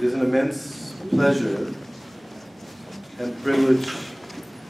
It is an immense pleasure and privilege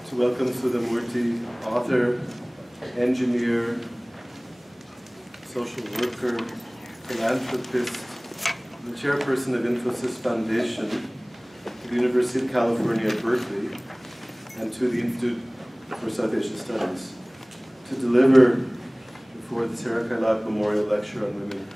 to welcome Sudha Murthy, author, engineer, social worker, philanthropist, the chairperson of Infosys Foundation at the University of California at Berkeley, and to the Institute for South Asian Studies, to deliver before the Sarah Kailath Memorial Lecture on Women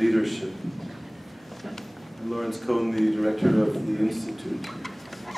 Leadership. I'm Lawrence Cohen, the director of the Institute.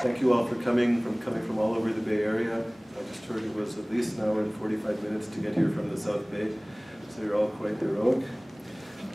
Thank you all for coming, from coming from all over the Bay Area. I just heard it was at least an hour and 45 minutes to get here from the South Bay, so you're all quite heroic.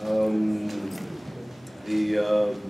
Um, the, um,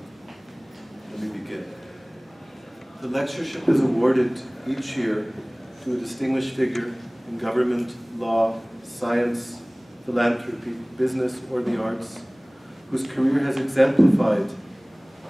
let me begin. The lectureship is awarded each year to a distinguished figure in government, law, science, philanthropy, business, or the arts, whose career has exemplified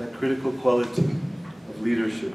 that critical quality of leadership.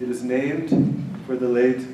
It is named for the late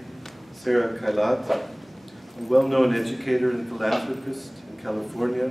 Sarah Kailath, a well-known educator and philanthropist in California,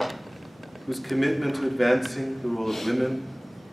whose commitment to advancing the role of women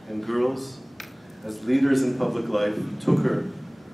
and girls as leaders in public life took her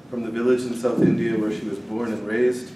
from the village in South India where she was born and raised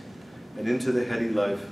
and into the heady life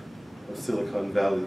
of Silicon Valley.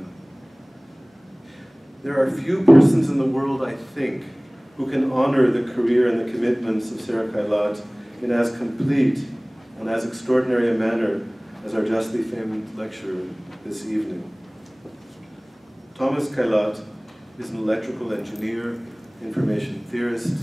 There are few persons in the world, I think, who can honor the career and the commitments of Sarah Kailath in as complete and as extraordinary a manner as our justly famed lecturer this evening. Thomas Kailath is an electrical engineer, information theorist,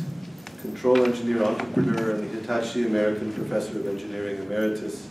control engineer, entrepreneur, and the Hitachi American Professor of Engineering Emeritus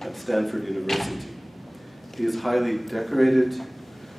at Stanford University. He is highly decorated.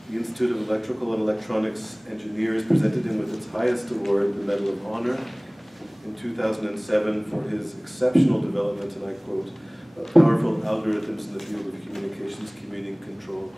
The Institute of Electrical and Electronics Engineers presented him with its highest award, the Medal of Honor, in 2007 for his exceptional development, and I quote, of powerful algorithms in the field of communications, computing control,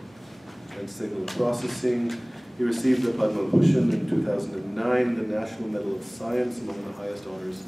and signal processing. He received the Padma Bhushan in 2009, the National Medal of Science, among the highest honors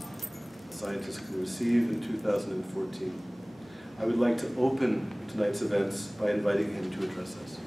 a scientist can receive in 2014. I would like to open tonight's events by inviting him to address us.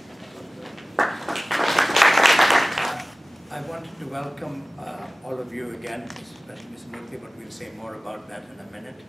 I wanted to welcome uh, all of you again, especially Ms. Murthy, but we'll say more about that in a minute.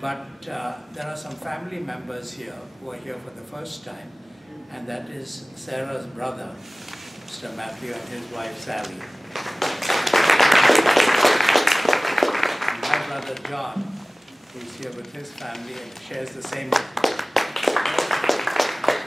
But uh, there are some family members here who are here for the first time, and that is Sarah's brother, Mr. Matthew, and his wife, Sally. And my brother, John, who's here with his family and shares the same, the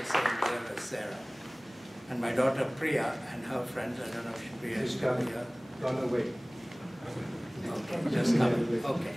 same as Sarah. And my daughter Priya and her friends, I don't know if Priya is She's still coming. here. Gone away. Okay, just coming, okay.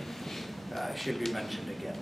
Uh, She'll be mentioned again.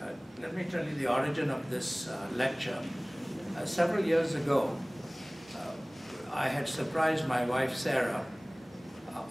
Uh, Let me tell you the origin of this uh, lecture. Uh, Several years ago, uh, I had surprised my wife Sarah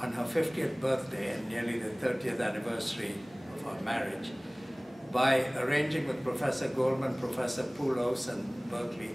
on her 50th birthday and nearly the 30th anniversary of our marriage by arranging with Professor Goldman, Professor Poulos, and Berkeley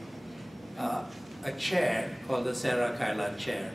uh, a chair called the Sarah Kailath Chair,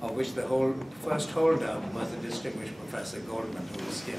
of which the whole, first holder was the distinguished Professor Goldman, who was here.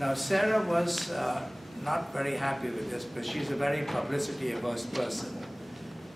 Now, Sarah was uh, not very happy with this because she's a very publicity-averse person.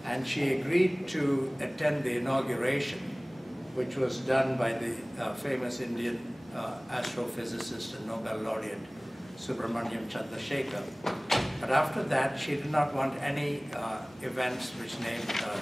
And she agreed to attend the inauguration, which was done by the uh, famous Indian uh, astrophysicist and Nobel laureate, Subrahmanyan Chandrasekhar. But after that, she did not want any uh, events which named her.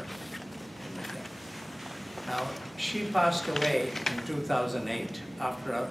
Now, she passed away in 2008 after a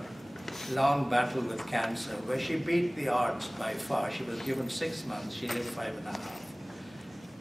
long battle with cancer, where she beat the odds by far. She was given six months, she lived five and a half.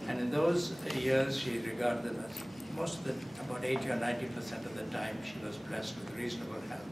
And in those years, she regarded as most of the, about 80 or 90% of the time, she was blessed with reasonable health.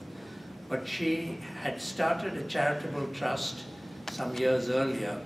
But she had started a charitable trust some years earlier,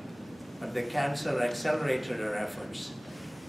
but the cancer accelerated her efforts.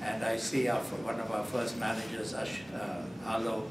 And I see our, one of our first managers, Ash, uh, Alo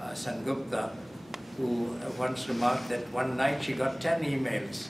uh, Sangupta, who once remarked that one night she got 10 emails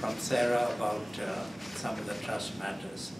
from Sarah about uh, some of the trust matters.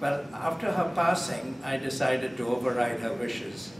Well, after her passing, I decided to override her wishes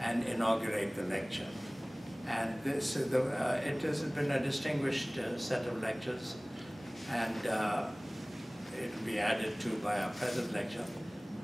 and inaugurate the lecture. And this, the, uh, it has been a distinguished uh, set of lectures, and uh, it will be added to by our present lecture.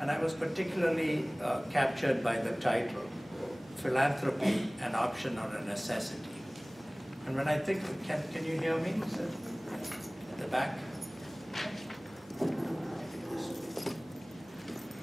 And I was particularly uh, captured by the title, Philanthropy, an Option or a Necessity. And when I think, can, can you hear me, sir? At the back?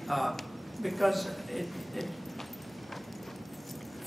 Uh, because it, it,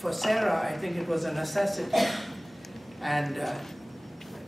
for Sarah, I think it was a necessity. And uh,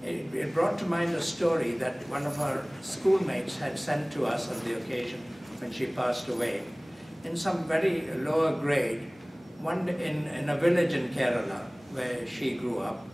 it, it brought to mind a story that one of her schoolmates had sent to us on the occasion when she passed away. In some very lower grade, one in, in a village in Kerala where she grew up,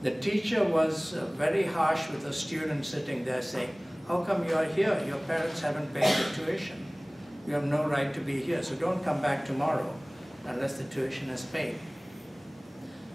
the teacher was uh, very harsh with the student sitting there saying, how come you are here? Your parents haven't paid the tuition. You have no right to be here, so don't come back tomorrow unless the tuition is paid.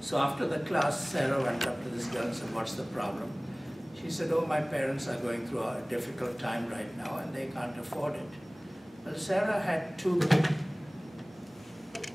So after the class, Sarah went up to this girl and said, what's the problem? She said, oh, my parents are going through a difficult time right now and they can't afford it. Well, Sarah had two,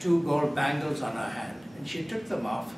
two gold bangles on her hand and she took them off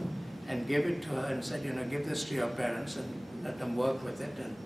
and gave it to her and said, you know, give this to your parents and let them work with it and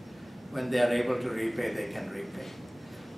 when they are able to repay, they can repay.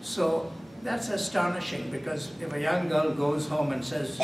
So that's astonishing because if a young girl goes home and says,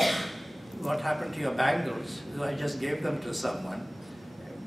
what happened to your bangles? I just gave them to someone.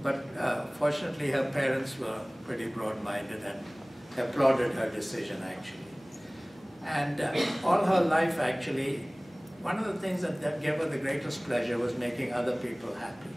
But uh, fortunately, her parents were pretty broad-minded and applauded her decision, actually. And uh, all her life, actually, one of the things that, that gave her the greatest pleasure was making other people happy.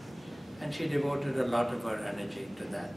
And she devoted a lot of her energy to that.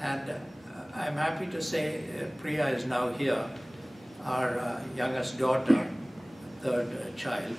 And uh, I'm happy to say uh, Priya is now here. Our uh, youngest daughter, third uh, child,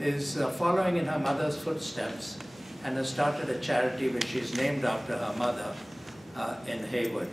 is uh, following in her mother's footsteps and has started a charity which is named after her mother uh, in Hayward,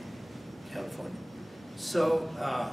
California. So uh,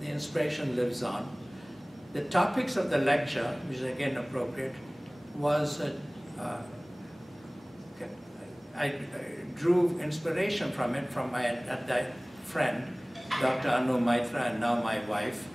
the inspiration lives on. The topics of the lecture, which is again appropriate, was uh, I, I, drew inspiration from it from my at that friend, Dr. Anu Maitra, and now my wife,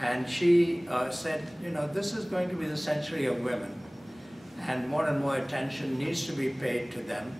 and she uh, said, you know, this is going to be the century of women, and more and more attention needs to be paid to them.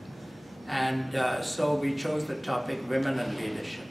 And uh, so we chose the topic, women and leadership.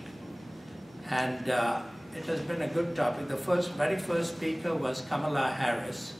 And uh, it has been a good topic. The first, very first speaker was Kamala Harris,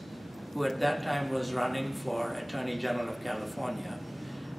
who at that time was running for Attorney General of California,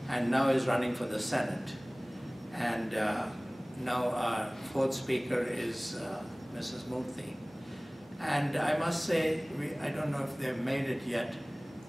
and now is running for the Senate. And uh, now our fourth speaker is uh, Mrs. Murthy. And I must say, we, I don't know if they've made it yet,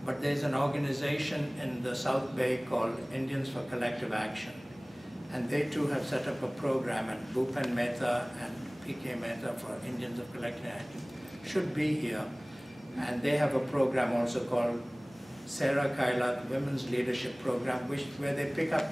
but there's an organization in the South Bay called Indians for Collective Action. And they too have set up a program, and Bhupen Mehta and PK Mehta for Indians of Collective Action should be here. And they have a program also called Sarah Kailath Women's Leadership Program, which, where they pick up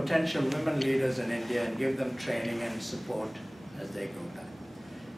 potential women leaders in India and give them training and support as they go back.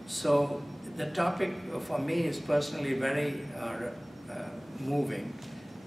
So the topic for me is personally very uh, uh, moving,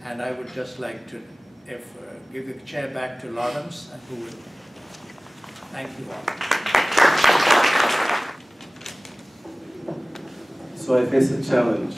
and I would just like to if uh, give the chair back to Lawrence, and who will. Thank you all. So I face a challenge.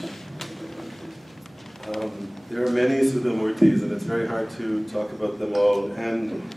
Um, there are many Sudha Murthys, and it's very hard to talk about them all. And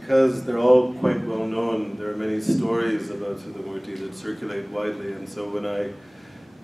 because they're all quite well known, there are many stories about Sudha Murthy that circulate widely, and so when I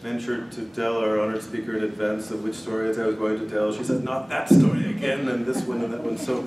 ventured to tell our honored speaker in advance of which stories I was going to tell, she said, not that story again, and this one and that one. So,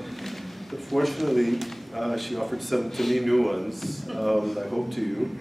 but fortunately, uh, she offered some to me new ones, um, I hope to you,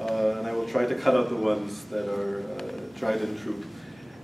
uh, and I will try to cut out the ones that are uh, tried and true.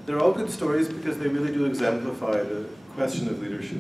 They're all good stories because they really do exemplify the question of leadership,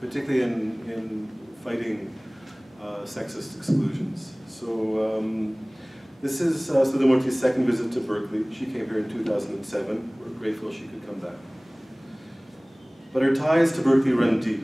particularly in, in fighting uh, sexist exclusions. So um, this is uh, Sudha Murthy's second visit to Berkeley. She came here in 2007. We're grateful she could come back. But her ties to Berkeley run deep.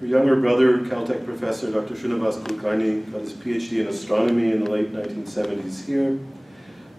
Her younger brother, Caltech professor Dr. Srinivas Kulkarni, got his PhD in astronomy in the late 1970s here.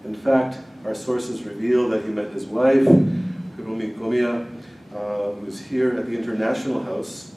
In fact, our sources reveal that he met his wife, Hiromi Gomiya, uh, who was here at the International House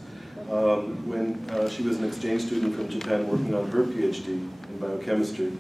um, when uh, she was an exchange student from Japan working on her PhD in biochemistry.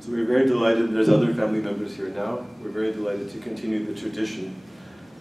So we're very delighted, there's other family members here now, we're very delighted to continue the tradition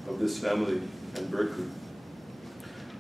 of this family at Berkeley.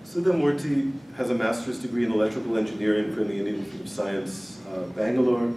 Sudha Murthy has a master's degree in electrical engineering from the Indian Institute of Science, uh, Bangalore.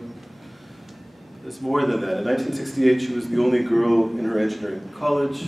It's more than that. In 1968, she was the only girl in her engineering college.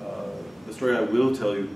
Uh, the story I will tell you,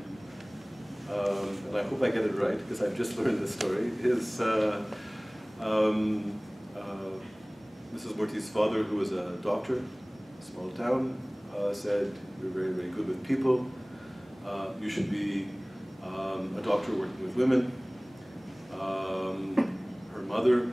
um, and I hope I get it right because I've just learned this story, is uh, um, uh, Mrs. Murthy's father, who was a doctor, a small town, uh, said, You're very, very good with people. Uh, you should be um, a doctor working with women. Um, her mother,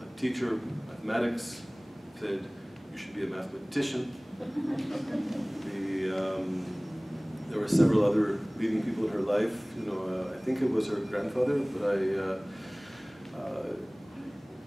a teacher, mathematics, said you should be a mathematician. the, um, there were several other leading people in her life. You know, uh, I think it was her grandfather, but I. Uh, uh,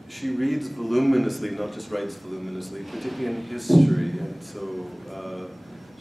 she reads voluminously, not just writes voluminously, particularly in history. And so uh,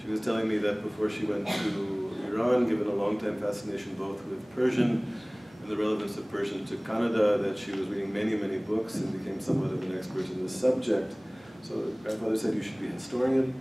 she was telling me that before she went to Iran, given a long-time fascination both with Persian and the relevance of Persian to Kannada, that she was reading many, many books and became somewhat of an expert in the subject. So grandfather said you should be a historian.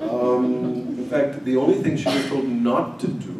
Um, in fact, the only thing she was told not to do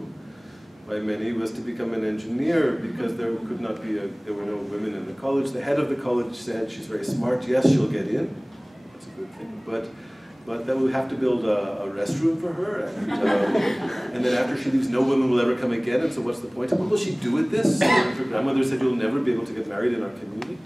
by many was to become an engineer because there could not be a, there were no women in the college. The head of the college said she's very smart. Yes, she'll get in. That's a good thing. But but then we have to build a, a restroom for her, and, um, and then after she leaves, no woman will ever come again. And so, what's the point? What will she do with this? Her grandmother said, "You'll never be able to get married in our community."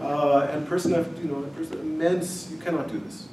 Uh, and person after you know, person, men's, you cannot do this.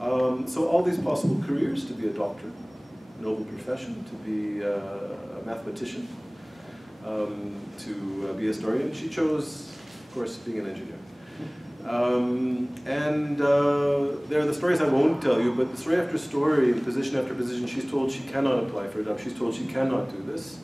Um, so all these possible careers to be a doctor, noble profession, to be uh, a mathematician, um, to uh, be a historian. She chose, of course, being an engineer. Um, and uh, there are the stories I won't tell you, but story after story, position after position, she's told she cannot apply for a job. She's told she cannot do this.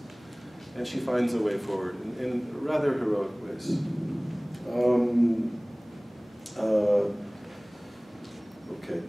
And she finds a way forward in, in rather heroic ways. Um, uh, okay.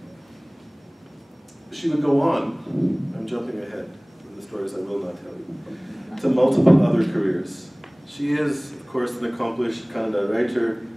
She would go on, I'm jumping ahead from the stories I will not tell you, to multiple other careers. She is, of course, an accomplished Kannada writer,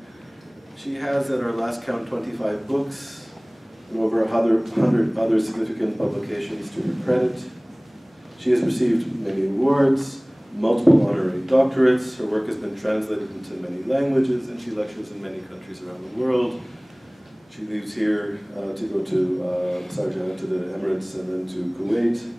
she has, at our last count, 25 books and over 100 other significant publications to her credit. She has received many awards, multiple honorary doctorates. Her work has been translated into many languages, and she lectures in many countries around the world. She leaves here uh, to go to uh, Sharjah, to the Emirates, and then to Kuwait.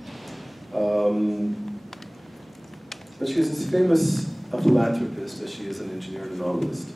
Um, but she is as famous a philanthropist as she is an engineer and a novelist.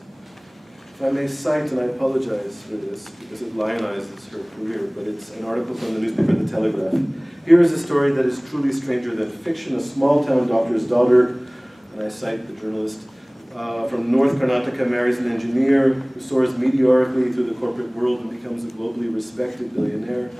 If I may cite, and I apologize for this because it lionizes her career, but it's an article from the newspaper The Telegraph. Here is a story that is truly stranger than fiction. A small town doctor's daughter, and I cite the journalist, uh, from North Karnataka marries an engineer who soars meteorically through the corporate world and becomes a globally respected billionaire.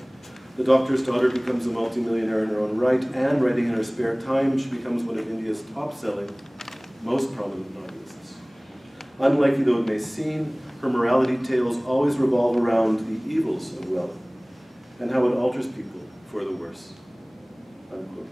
The doctor's daughter becomes a multimillionaire in her own right, and writing in her spare time, she becomes one of India's top-selling, most prominent novelists. Unlikely though it may seem, her morality tales always revolve around the evils of wealth and how it alters people for the worse. Unquote.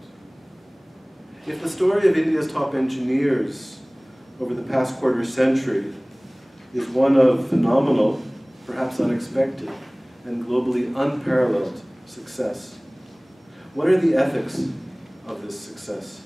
If the story of India's top engineers over the past quarter century is one of phenomenal, perhaps unexpected, and globally unparalleled success, what are the ethics of this success?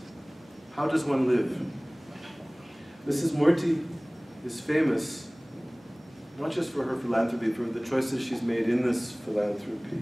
How does one live? Mrs. Murthy is famous not just for her philanthropy, but for the choices she's made in this philanthropy,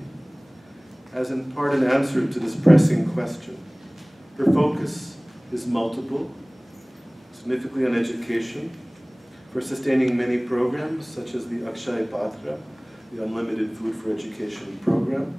as in part an answer to this pressing question. Her focus is multiple, significantly on education, for sustaining many programs, such as the Akshay Patra, the Unlimited Food for Education program.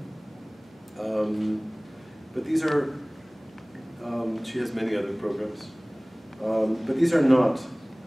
Um, but these are, um, she has many other programs, um, but these are not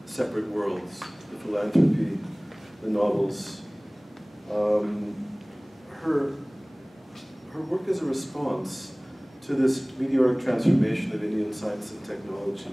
separate worlds, the philanthropy, the novels. Um, her, her work is a response to this meteoric transformation of Indian science and technology.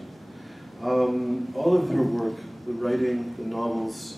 Um, all of her work, the writing, the novels,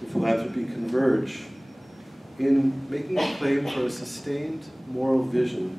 the philanthropy converge in making a claim for a sustained moral vision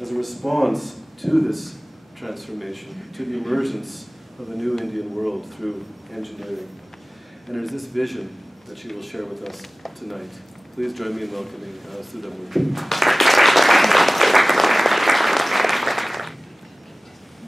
as a response to this transformation, to the emergence of a new Indian world through engineering. And it is this vision that she will share with us tonight. Please join me in welcoming uh, Sudha Murthy.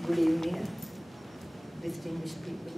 Good evening, distinguished people.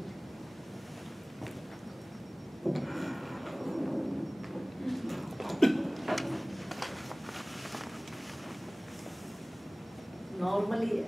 Normally,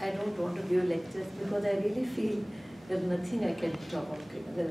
I don't want to give lectures because I really feel there's nothing I can talk about.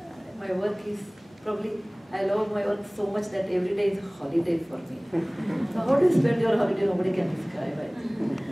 Uh, my work is probably, I love my work so much that every day is a holiday for me. so how do you spend your holiday, nobody can describe it.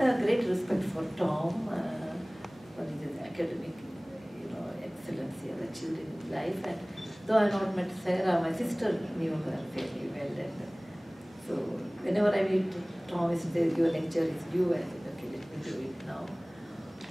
Have great respect for Tom, uh, for his academic, you know, excellency and achieved in his life. And though I not met Sarah, my sister knew her fairly well. And so whenever I meet Tom, is a lecture, it's due. I said, okay, let me do it now.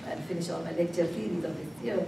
I'll finish all my lecture series of this year.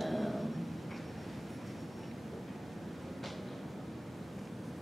Um,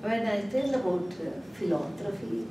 When I tell about uh, philanthropy,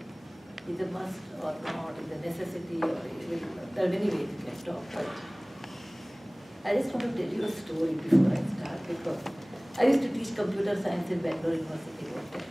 is a must or not, is a necessity or it- there are many ways you can talk, but I just want to tell you a story before I start because I used to teach computer science in Bangalore University about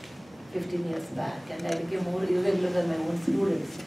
15 years back and I became more irregular than my own students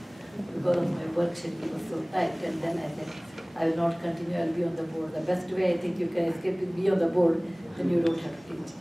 because of my work schedule was so tight and then I said, I will not continue, I'll be on the board. The best way I think you can escape is be on the board, then you don't have to teach.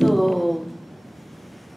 So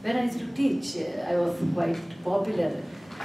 when I used to teach, I was quite popular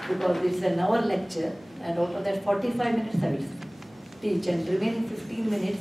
because it's an hour lecture and out of that 45 minutes I will teach and remaining 15 minutes.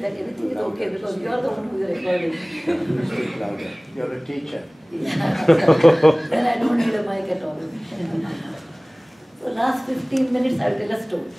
That everything is okay because you are the one who is recording. Speak louder. You're a teacher. Then I don't need a mic at all. So last 15 minutes I will tell a story.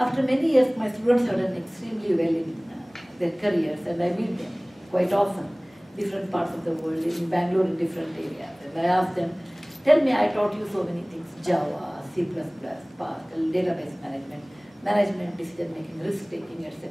After many years, my students have done extremely well in uh, their careers and I meet them quite often, different parts of the world, in Bangalore in different areas. And I ask them, tell me, I taught you so many things, Java, C++, Pascal, database management, management, decision making, risk taking, etc.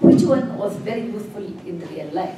Which one was very useful in the real life?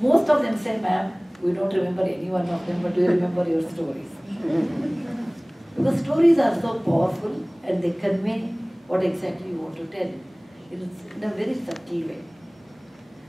Most of them say, ma'am, we don't remember any one of them, but we remember your stories. Because stories are so powerful and they convey what exactly you want to tell in in a very subtle way.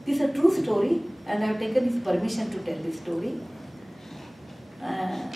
This is a true story and I have taken his permission to tell this story. Uh,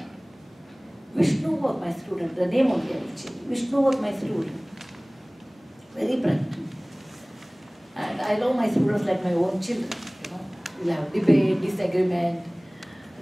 Vishnu was my student, the name of I will change. Vishnu was my student, very bright. And I love my students like my own children, you know. We have debate, disagreement,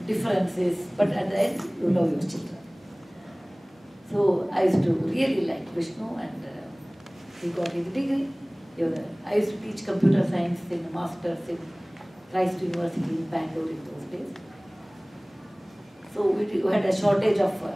differences, but at the end, you love your children. So I used to really like Vishnu and uh, he got his degree. I used to teach computer science in a masters in Christ University in Bangalore in those days. So we had a shortage of uh,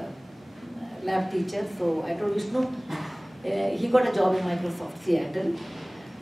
lab teachers, so I told Vishnu, uh, he got a job in Microsoft Seattle.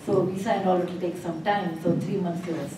So visa and all, it will take some time. So three months he was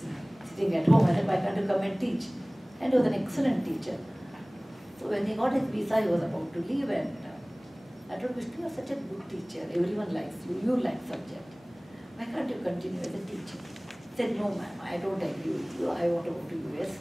sitting at home. I said, why can't you come and teach? And he was an excellent teacher. So when he got his visa, he was about to leave and I told Vishnu, you are such a good teacher. Everyone likes you. You like subject. Why can't you continue as a teacher? He said, no ma'am, I don't agree with you. I want to go to US.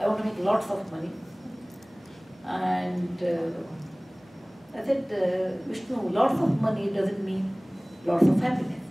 I want to make lots of money. And uh, I said, uh, Vishnu, lots of money doesn't mean lots of happiness.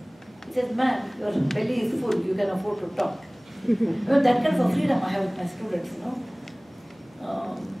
He says, ma'am, your belly is full, you can afford to talk. well, that kind of freedom I have with my students, you know. Um,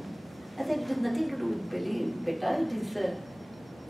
I said, it has nothing to do with belly, beta, it is a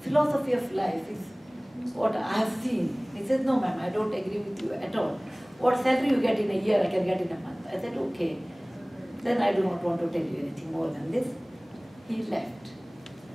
philosophy of life, is what I have seen. He says, no ma'am, I don't agree with you at all. What salary you get in a year, I can get in a month. I said, okay. Then I do not want to tell you anything more than this. He left.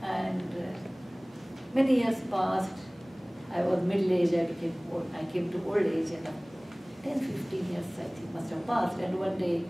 And uh, many years passed. I was middle-aged, I became old, I came to old age and uh, 10, 15 years I think must have passed. And one day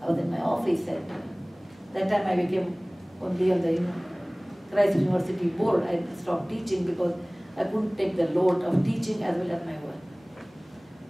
I was in my office and uh, that time I became only on the you know, Christ University board. I stopped teaching because I couldn't take the load of teaching as well as my work.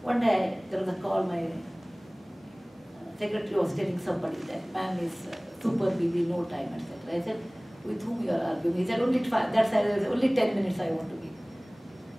One day there was a call, my uh, secretary was telling somebody that ma'am is uh, super busy, no time, etc. I said, with whom you are arguing? He said, only five, that's only 10 minutes I want to give.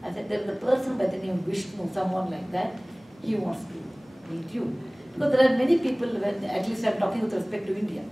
I said, there is a person by the name of Vishnu, someone like that, he wants to meet you. Because there are many people, when at least I'm talking with respect to India,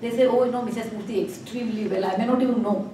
they say, oh, you know, Mrs. Murthy extremely well. I may not even know.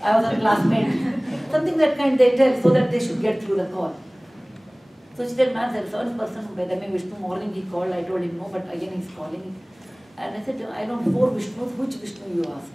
I was a classmate. Something that kind they tell so that they should get through the call. So she said, ma'am, there is one person by the name Vishnu morning he called. I told him no, but again he's calling. And I said, I know four Vishnus. Which Vishnu you ask?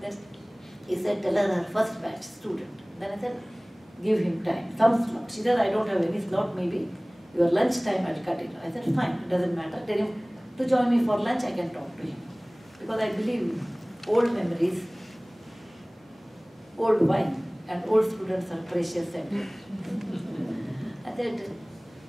Then he said, tell her her first batch student. Then I said, give him time. Some slot. She said, I don't have any slot, maybe your lunch time, I'll cut it. I said, fine, it doesn't matter. Tell him to join me for lunch, I can talk to him. Because I believe old memories, old wine, and old students are precious and I said,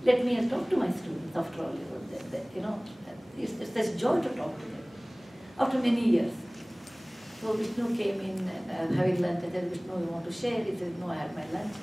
let me talk to my students after all, you know, it's, it's such joy to talk to them. After many years. So Vishnu came in and having lunch. I said, Vishnu, you want to share? He said, no, I had my lunch.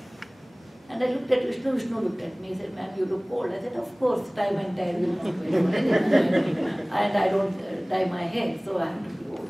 And I looked at Vishnu, Vishnu looked at me, he said, ma'am, you look old. I said, of course, time and tide will not and I don't dye my hair, so I have to be old.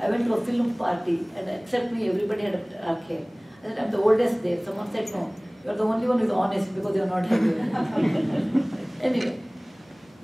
I went to a film party and except me, everybody had dark hair. I said, I'm the oldest there. Someone said, no, you're the only one who's honest because you're not having Anyway,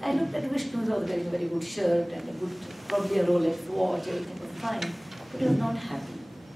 I looked at Vishnu, he was wearing a very good shirt and a good, probably a Rolex watch, everything was fine, but he was not happy.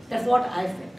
That's what I felt.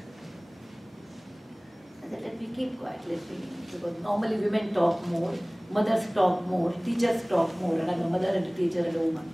I said, let me keep quiet, let me, because normally women talk more, mothers talk more, teachers talk more, and I'm a mother and a teacher and a woman.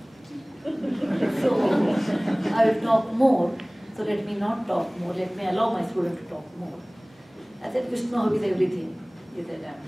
so I will talk more, so let me not talk more, let me allow my student to talk more. I said, Vishnu, how is everything? He said, I'm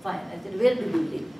fine. I said, where do you live?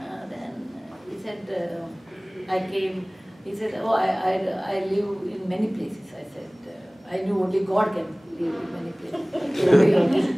Uh, then he said, uh, I came, he said, oh, I, I, I live in many places. I said, uh, I knew only God can many places.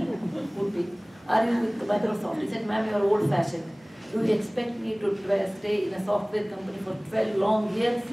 would be. Are you with Microsoft? He said, ma'am, you are old fashioned. Do you expect me to stay in a software company for 12 long years?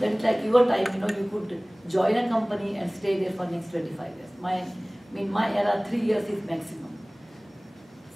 That's like your time, you know, you could join a company and stay there for next 25 years. My, I mean, my era, three years is maximum.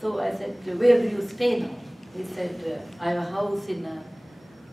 So I said, where do you stay now? He said, uh, I have a house in a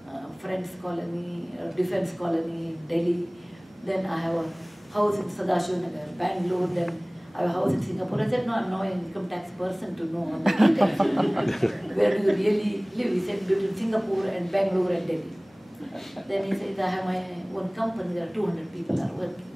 uh, Friends colony, a defense colony, in Delhi. Then I have a house in Sadashiv Bangalore. Then I have a house in Singapore. I said, no, I'm not an income tax person to know on the Where do you really live? He said, between Singapore and Bangalore and Delhi. Then he said, I have my own company, there are 200 people are working.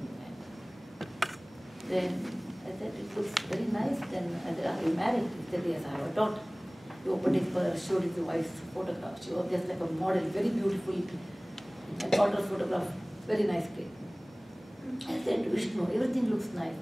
Then I said, it looks very nice. Then I said, are you married? He said, yes, I have a daughter. He opened his purse, showed his wife's photograph. She was just like a model, very beautiful. And daughter's photograph, very nice kid. I said, Vishnu, everything looks nice.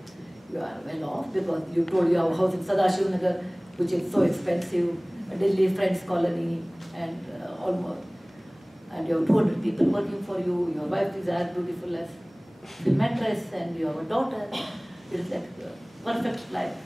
You are well off because you told you have a house in Sadashiv Nagar, which is so expensive, a Delhi Friends colony, and uh, almost, and you have 200 people working for you. Your wife is as beautiful as the mattress, and you have a daughter. It is like a perfect life.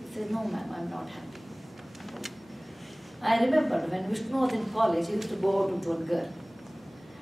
He said, no, ma'am, I'm not happy. I remember when Vishnu was in college, he used to go out with one girl.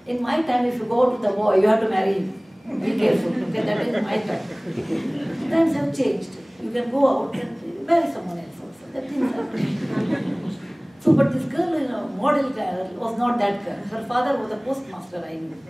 In my time, if you go out with a boy, you have to marry him. Be careful, okay? That is my time. Times have changed. You can go out and marry someone else also. That things. So, but this girl, you know, model girl, was not that girl. Her father was a postmaster, I knew.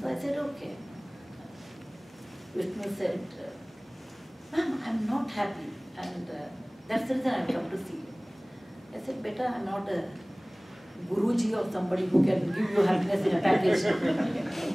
So I said, okay. Vishnu said, ma'am, I'm not happy. And uh, that's the reason I've come to see you. I said, better I'm not a Guruji or somebody who can give you happiness in a package.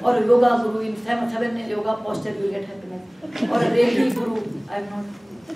or a yoga guru in seven, yoga posture you get happiness. Or a Reiki guru. I'm not,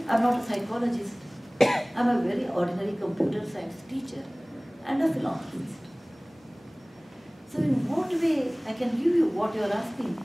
I'm not a psychologist. I'm a very ordinary computer science teacher and a philanthropist. So in what way I can give you what you're asking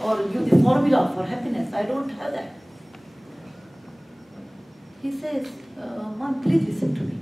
or give the formula for happiness? I don't have that. He says, uh, Mom, please listen to me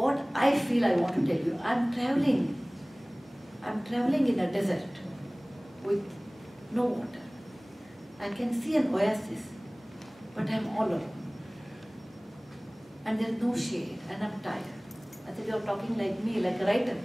what I feel I want to tell you. I'm traveling. I'm traveling in a desert with no water. I can see an oasis, but I'm all alone. And there's no shade, and I'm tired. I said, You're talking like me, like a writer.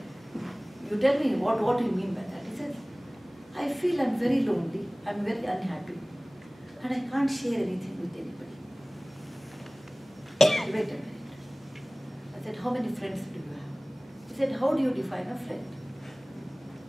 You tell me, what, what do you mean by that? He says, I feel I'm very lonely, I'm very unhappy, and I can't share anything with anybody. Wait a minute said, how many friends do you have? He said, how do you define a friend?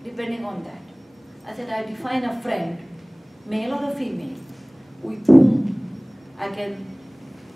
Depending on that. I said, I define a friend, male or a female, with whom I can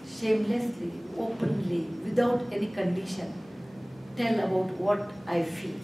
shamelessly, openly, without any condition, tell about what I feel,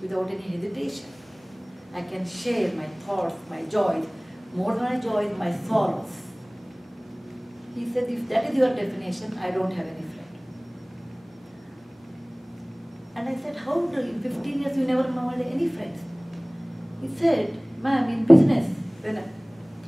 without any hesitation. I can share my thoughts, my joys, more than my joys, my sorrows. He said, if that is your definition, I don't have any And I said, how do in 15 years you never made any friends? He said, ma'am, in business, when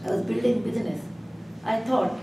I was building business, I thought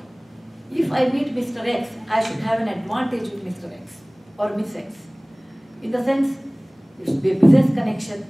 if I meet Mr. X, I should have an advantage with Mr. X or Miss X. In the sense, it should be a business connection.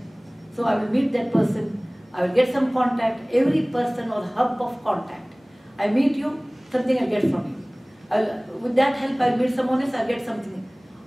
So I will meet that person, I will get some contact, every person or hub of contact. I meet you, something I'll get from you. I'll, with that help, I'll meet someone else, I'll get something.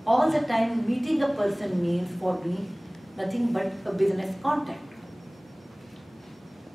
All the time, meeting a person means for me nothing but a business contact.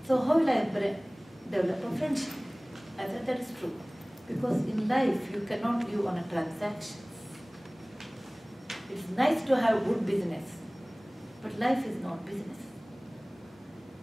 So how will I develop a friendship? I said that is true. Because in life, you cannot live on a transaction. It's nice to have good business, but life is not business.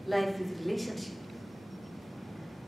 Life is relationship.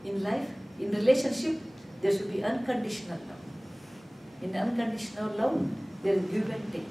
In life, in relationship, there should be unconditional love. In unconditional love, there is give and take.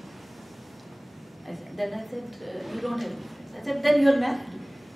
I said, then I said, uh, you don't have friends. I said, then you are married.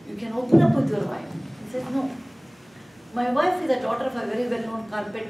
You can open up with your wife. He said, no. My wife is a daughter of a very well-known carpet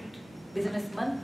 businessman.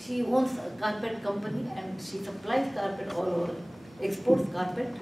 She owns a carpet company and she supplies carpet all over, exports carpet.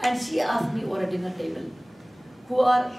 And she asked me over a dinner table, who are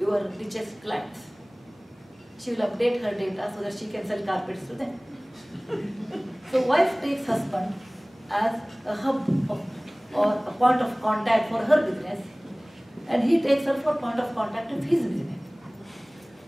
your richest clients? She will update her data so that she can sell carpets to them. So wife takes husband as a hub of, or a point of contact for her business and he takes her for point of contact of his business.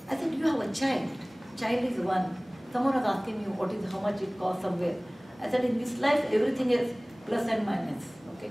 I said, you have a child. Child is one. Someone was asking me what is how much it costs somewhere. I said, in this life, everything is plus and minus. Okay,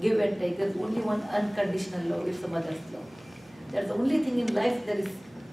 give and take. There's only one unconditional love. It's the mother's love. That's the only thing in life. There is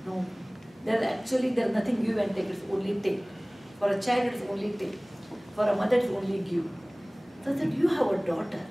no. There actually there's nothing give and take. It's only take. For a child, it's only take. For a mother, it's only give. So I said, you have a daughter.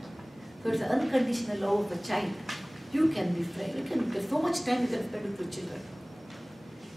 So it's unconditional love of a child. You can be friend. You can. There's so much time you can spend with your children.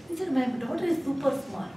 He said, my daughter is super smart.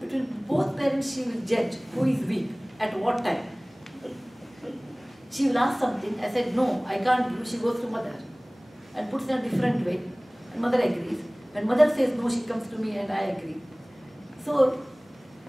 Between both parents, she will judge who is weak at what time. She will ask something. I said, no, I can't give. She goes to mother and puts in a different way. And mother agrees. When mother says no, she comes to me and I agree. So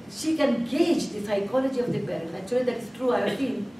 she can gauge the psychology of the parents. Actually, that is true. I have seen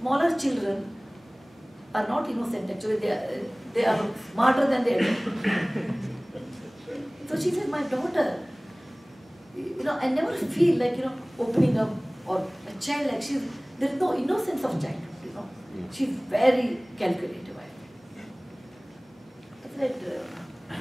smaller children are not innocent. Actually, they are, they are smarter than the adult. So she said, my daughter, you know, I never feel like, you know, opening up or a child like she's, there is no innocence of childhood, you know. She's very calculative, I think. I said, uh,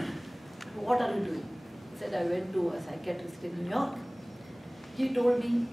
what are you doing? Said, I went to a psychiatrist in New York. He told me,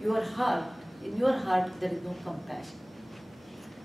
your heart, in your heart there is no compassion.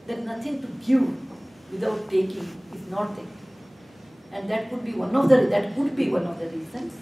There is nothing to give without taking is not there. And that could be one of the that could be one of the reasons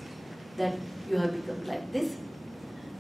that you have become like this.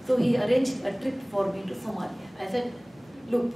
So he arranged a trip for me to Somalia. I said, look,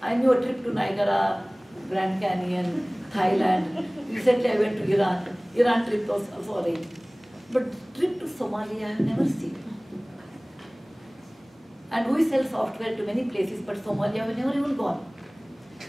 I knew a trip to Niagara, Grand Canyon, Thailand. Recently I went to Iran. Iran trip was also arranged. But trip to Somalia I have never seen. And we sell software to many places, but Somalia we never even gone.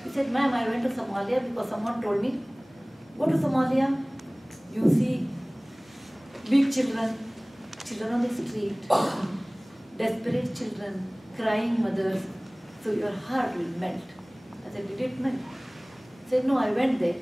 He said, ma'am, I went to Somalia because someone told me, go to Somalia, you see big children, children on the street, desperate children, crying mothers, so your heart will melt. I said, did it melt? He said, no, I went there.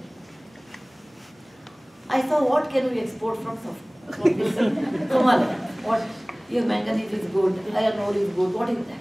I saw what can we export from Sof- from on, What, your manganese is good, iron ore is good, what is that?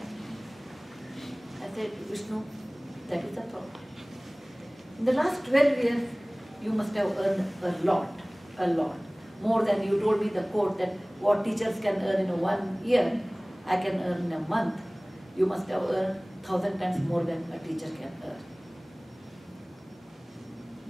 I said, Vishnu, that is the problem. In the last 12 years, you must have earned a lot, a lot. More than you told me the quote that what teachers can earn in one year, I can earn in a month. You must have earned thousand times more than a teacher can earn.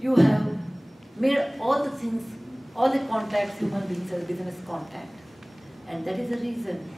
You have made all the things, all the contacts human beings as business contact. And that is the reason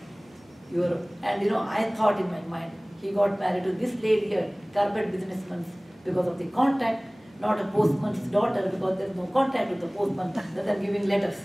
you are, and you know, I thought in my mind, he got married to this lady here, carpet businessman, because of the contact, not a postman's daughter, because there's no contact with the postman, other than giving letters.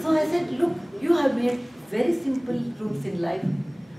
so I said, look, you have made very simple rules in life.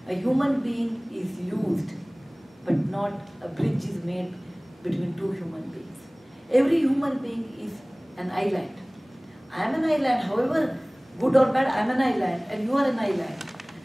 A human being is used, but not a bridge is made between two human beings. Every human being is an island. I am an island, however good or bad, I am an island, and you are an island.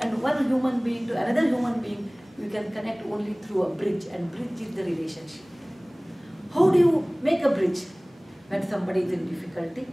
And one human being to another human being, you can connect only through a bridge, and bridge is the relationship. How do you make a bridge? When somebody is in difficulty,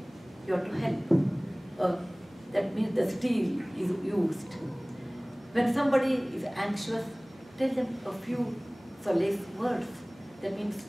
you have to help. Uh, that means the steel is used. When somebody is anxious, tell them a few solace words. That means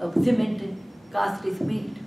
a cement and cast is made.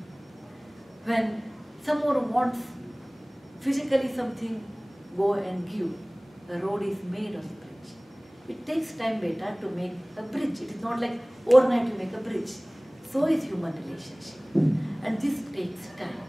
When someone wants physically something, go and give. The road is made on the bridge. It takes time better to make a bridge. It is not like overnight you make a bridge. So is human relationship. And this takes time.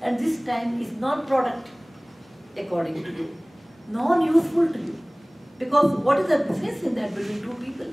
And this time is non-productive according to you, non-useful to you. Because what is the business in that between two people?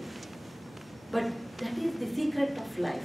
But that is the secret of life.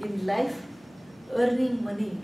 In life, earning money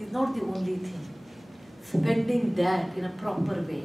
is not the only thing. Spending that in a proper way,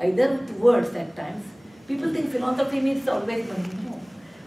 either with words at times. People think philanthropy means always money. No.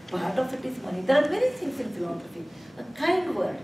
Part of it is money. There are many things in philanthropy. A kind word,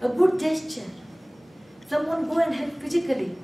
a good gesture, someone go and help physically,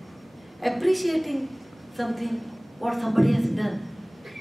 appreciating something, what somebody has done.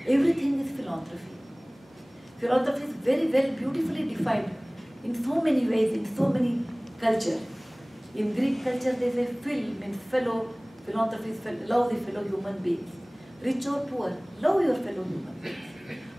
Everything is philanthropy. Philanthropy is very, very beautifully defined in so many ways, in so many cultures. In Greek culture, they say phil means fellow, philanthropy is fellow, love the fellow human beings. Rich or poor, love your fellow human beings.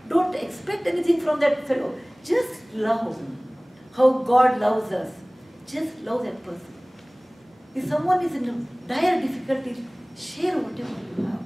Don't expect anything from that fellow. Just love how God loves us. Just love that person. If someone is in dire difficulty, share whatever you have.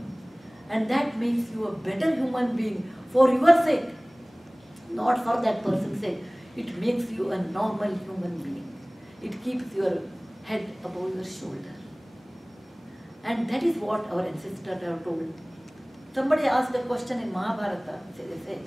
And that makes you a better human being for your sake, not for that person's sake. It makes you a normal human being. It keeps your head above your shoulder. And that is what our ancestors have told. Somebody asked a question in Mahabharata, they say,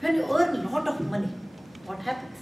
when you earn a lot of money, what happens?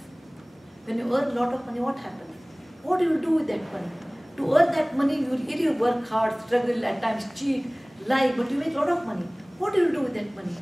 When you earn a lot of money, what happens? What do you do with that money? To earn that money, you really work hard, struggle, at times cheat, lie, but you make a lot of money. What do you do with that money?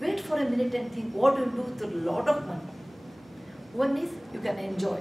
Wait for a minute and think, what do you do with a lot of money? One is you can enjoy.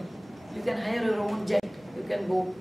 You can hire your own jet. You can go.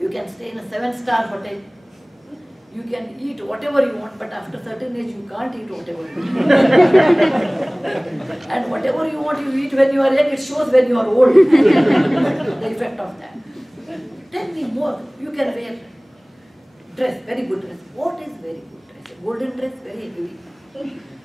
You can stay in a seven-star hotel. You can eat whatever you want, but after certain age you can't eat whatever you want. and whatever you want, you eat when you are young, it shows when you are old. the effect of that. Tell me more. You can wear dress, very good dress. What is very good dress? A golden dress, very heavy.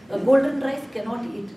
A golden rice cannot eat.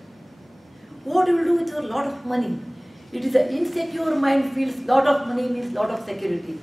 What do you will do with a lot of money? It is an insecure mind feels lot of money means lot of security.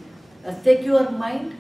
A secure mind,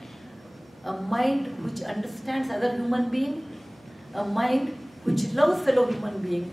a mind which understands other human being, a mind which loves fellow human being.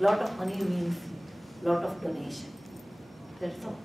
Lot of money means lot of donation. That's all.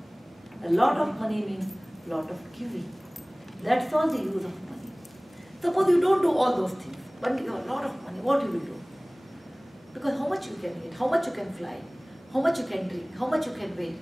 A lot of money means lot of giving. That's all the use of money. Suppose you don't do all those things, but you have a lot of money, what you will do? Because how much you can eat, how much you can fly, how much you can drink, how much you can wear.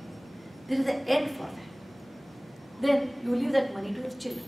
There is an end for that. Then you leave that money to your children.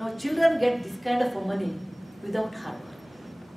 Now children get this kind of money without hard work.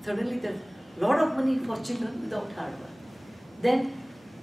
Suddenly there's a lot of money for children without hard work. Then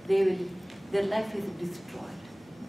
they will, their life is destroyed.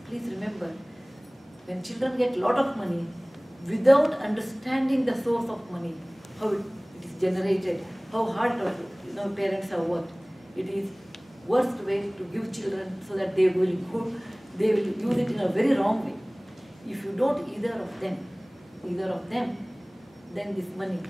Please remember, when children get a lot of money, without understanding the source of money, how it, is generated, how hard you know, parents have worked, it is worst way to give children so that they will go, they will use it in a very wrong way. If you don't either of them, either of them, then this money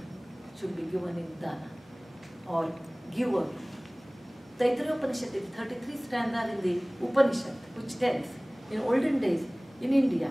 should be given in dana or give away. Taittiriya Upanishad is 33 stanza in the Upanishad which tells in olden days in India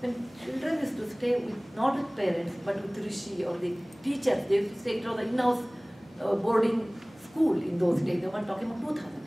when children used to stay with not with parents but with rishi or the teachers, they used to stay in the in-house uh, boarding school in those days. They were talking about 2000 years back.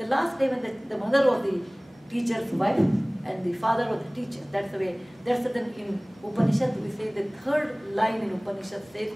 The last day when the, the mother was the teacher's wife and the father was the teacher. That's the way. That's the in Upanishad we say the third line in Upanishad says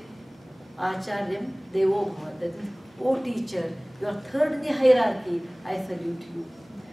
Acharyam Devo. That means, oh teacher, you are third in the hierarchy. I salute you.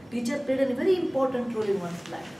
Teacher played a very important role in one's life.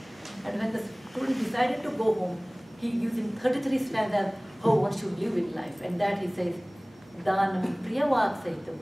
And when the student decided to go home, he used him 33 stanzas how one should live in life. And that he says, Danam Priyavak Sahitam.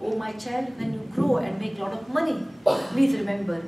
Oh my child, when you grow and make a lot of money, please remember,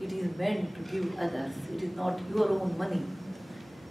it is meant to give others. It is not your own money.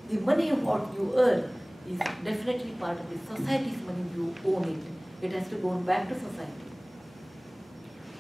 The money of what you earn is definitely part of the society's money. You own it. It has to go back to society.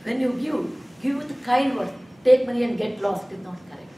When you give, give with kind words. Take money and get lost is not correct.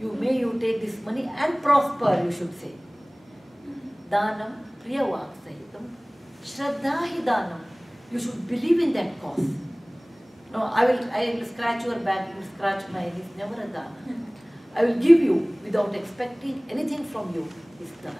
You may you take this money and prosper, you should say. Danam priyavak sahitam. Shraddha hi. You should believe in that cause. No, I will, I will scratch your back, you will scratch mine. It's never a dana. I will give you without expecting anything from you. Is dana.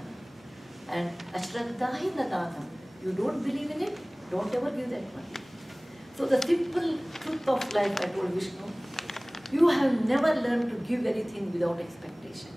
And ashraddha hi na. You don't believe in it, don't ever give that money. So the simple truth of life, I told Vishnu, you have never learned to give anything without expectation.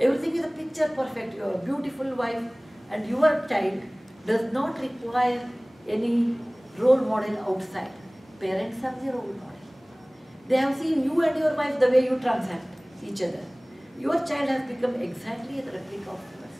Everything is a picture perfect. You are a beautiful wife and your child does not require any role model outside. Parents are the role model. They have seen you and your wife the way you transact each other. Your child has become exactly a replica of yours.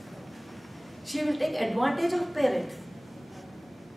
She will take advantage of parents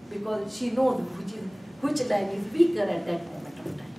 because she knows which, is, which line is weaker at that moment of time.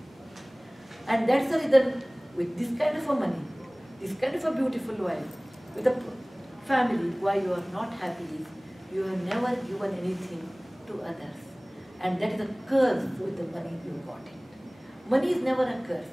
And that's the reason with this kind of a money, this kind of a beautiful wife, with a family, why you are not happy is you have never given anything to others. And that is a curse with the money you got it. Money is never a curse.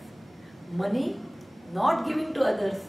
Money not giving to others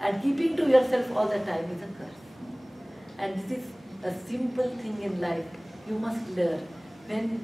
and keeping to yourself all the time is a curse. And this is a simple thing in life. You must learn. When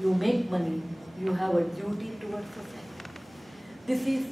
you make money, you have a duty towards society. This is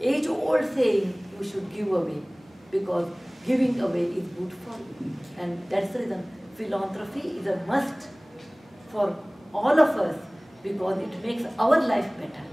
age-old saying you should give away because giving away is good for you. And that's the reason philanthropy is a must for all of us because it makes our life better.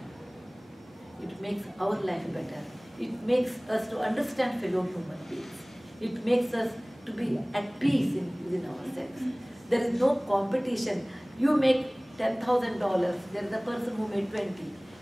It makes our life better. It makes us to understand fellow human beings. It makes us to be at peace in, within ourselves. There is no competition. You make $10,000, there is a person who made 20.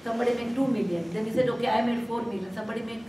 Somebody made 2 million. Then he said, okay, I made 4 million. Somebody made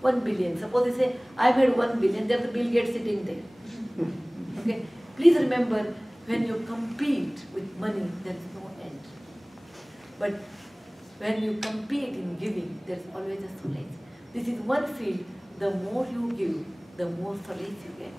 1 billion. Suppose they say, I made 1 billion, there's a Bill Gates sitting there. Okay? Please remember, when you compete with money, there is no end. But when you compete in giving, there is always a solace. This is one field, the more you give, the more solace you get.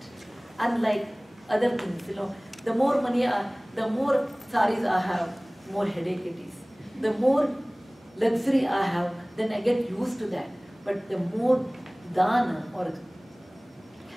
Unlike other things, you know, the more money, I, the more saris I have, more headache it is. The more luxury I have, then I get used to that. But the more dana or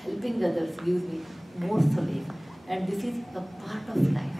helping others gives me more solace. And this is a part of life.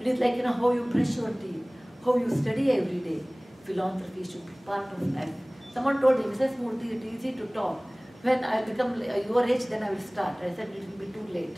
It is like you know how you brush your teeth, how you study every day. Philanthropy should be part of life. Someone told me, Mrs. Murthy, it is easy to talk. When I become uh, your age, then I will start. I said it will be too late.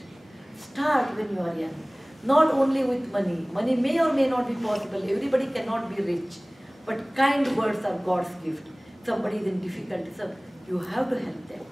Start when you are young. Not only with money. Money may or may not be possible. Everybody cannot be rich. But kind words are God's gift. Somebody is in difficulty, so you have to help them.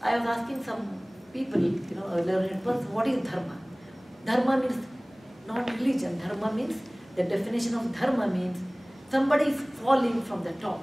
I was asking some people, you know, a learned person, what is dharma? Dharma means not religion. Dharma means, the definition of dharma means somebody is falling from the top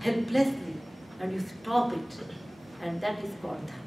helplessly and you stop it and that is called dharma.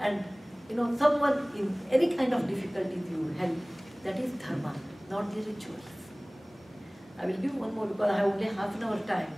And you know, someone in any kind of difficulties you help, that is dharma, not the rituals. I will give one more because I have only half an hour time.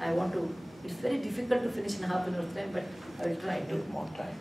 I want to, it's very difficult to finish in half an hour time, but I will try to. more time.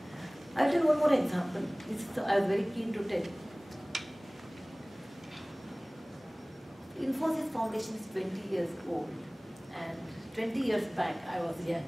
I will tell one more example. This is, I was very keen to tell. Infosys Foundation is 20 years old and 20 years back I was young.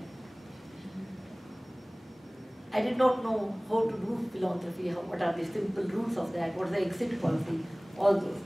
I did not know how to do philanthropy, how, what are the simple rules of that, what is the exit policy, all those.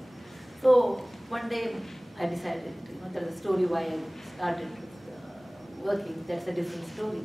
So one day I decided, you know, there's a story why I started uh, working, that's a different story.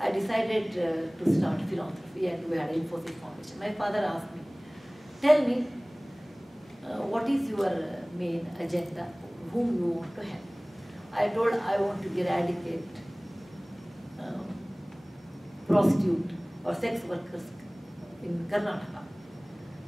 I decided uh, to start philanthropy and we had Infosys Foundation. My father asked me, tell me, uh, what is your uh, main agenda, whom you want to help? I told I want to eradicate um, prostitute or sex workers in Karnataka.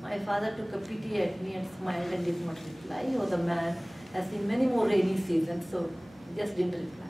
My father took a pity at me and smiled and did not reply. He was a man, has seen many more rainy seasons, so just didn't reply.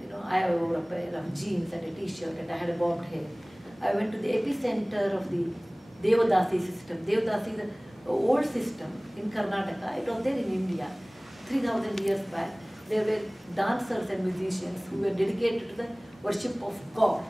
You know, I wore a pair of jeans and a t-shirt and I had a bobbed hair. I went to the epicenter of the Devadasi system. Devadasi is an old system in Karnataka. It was there in India, 3000 years back. There were dancers and musicians who were dedicated to the worship of God.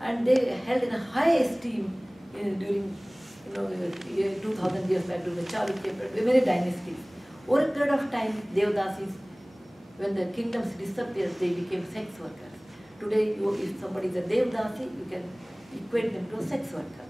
And they held in a high esteem in, during you know, 2000 years back during the Chalukya many dynasties. Over a period of time, Devadasis when the kingdoms disappeared, they became sex workers. Today, you, if somebody is a Devdasi, you can equate them to a sex worker.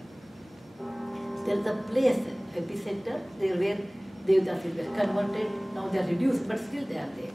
There is a place, epicenter, there where Devdasis were converted, now they are reduced, but still they are there.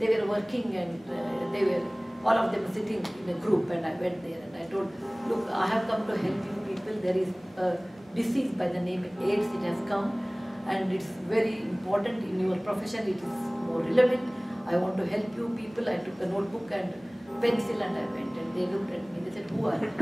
They were working and uh, they were, all of them sitting in a group and I went there and I told, look, I have come to help you people, there is a disease by the name AIDS, it has come and it's very important in your profession, it is more relevant. I want to help you people. I took a notebook and pencil and I went and they looked at me. They said, who are you?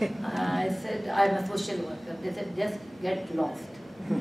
I said, I'm a social worker. They said, just get lost.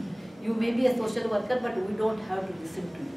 You may be a social worker, but we don't have to listen to you.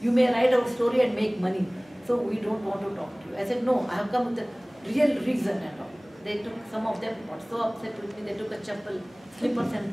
You may write our story and make money, so we don't want to talk to you. I said, no, I have come with a real reason and all. They took, some of them got so upset with me, they took a chappal, slippers and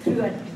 threw at me.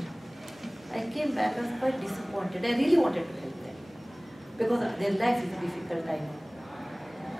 I came back, I was quite disappointed. I really wanted to help because their life is a difficult, time.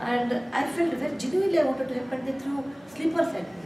And I felt very genuinely I wanted to help, but they threw slippers at me.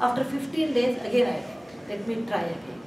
After 15 days, again I let me try again.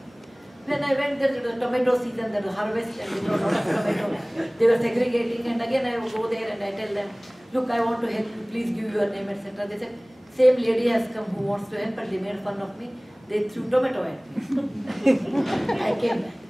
When I went there, it was tomato season, there was harvest, and there was a lot of tomato. They were segregating, and again I would go there and I tell them, look, I want to help you, please give your name, etc. They said, same lady has come who wants to help, but they made fun of me. They threw tomato at me. I came back.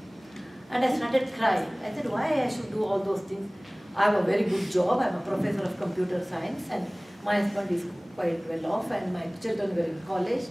And I started crying. I said, why I should do all those things? I have a very good job. I'm a professor of computer science and my husband is quite well off and my children were in college.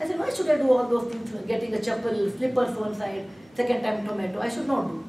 I said, why should I do all those things? Getting a chappal, slippers one side, second time tomato. I should not do.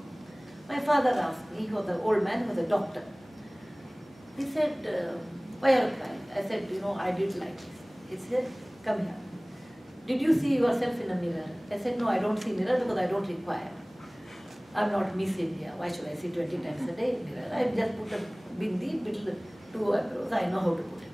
My father asked me, he was an old man, he was a doctor. He said, uh, why are you crying? I said, you know, I did like this. He said, come here. Did you see yourself in a mirror? I said, no, I don't see mirror because I don't require. I'm not Miss India. Why should I see 20 times a day? I just put a bindi, little two eyebrows. I know how to put it.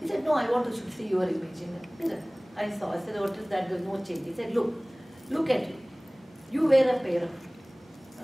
He said, no, I want to see your image in. I saw. I said, what is that? There's no change. He said, look, look at you. You wear a pair of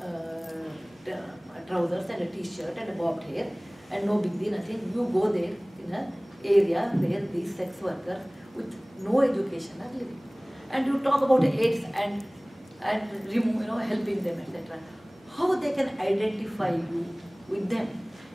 uh, trousers and a t-shirt and a bobbed hair and no bindi, nothing. You go there in an area where these sex workers with no education are living. And you talk about AIDS and and you know, helping them, etc. How they can identify you with them?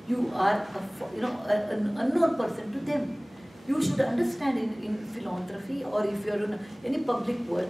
You are, a, you know, an unknown person to them. You should understand in, in philanthropy or if you're in any public work,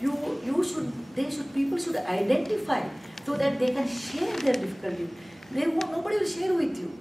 you, you should, they should, people should identify so that they can share their difficulties. They won't, nobody will share with you.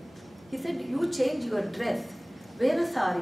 He said, you change your dress, wear a sari,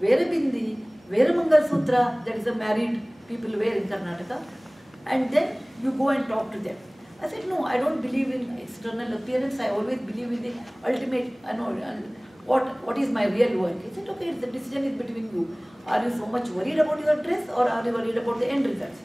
wear a bindi, wear a Mangal Sutra, that is a married people wear in Karnataka, and then you go and talk to them. I said, no, I don't believe in external appearance. I always believe in the ultimate, I know, what, what is my real work. He said, okay, the decision is between you. Are you so much worried about your dress or are you worried about the end results?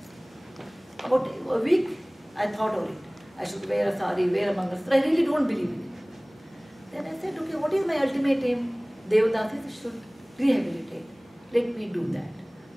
About a week, I thought of it. I should wear a sari, wear a Mangal Sutra. I really don't believe in it. Then I said, okay, what is my ultimate aim? Devadasis should rehabilitate. Let me do that.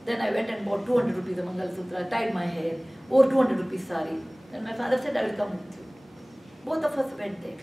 Then I went and bought 200 rupees of Mangal Sutra, tied my hair, or 200 rupees sari. Then my father said, I will come with you. Both of us went there.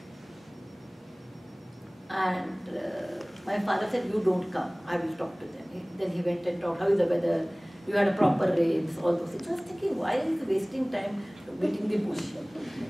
And uh, my father said, you don't come, I will talk to them. He, then he went and talked, how is the weather? You had a proper rains, all those things. I was thinking, why is he wasting time beating the bush?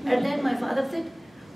And then my father said,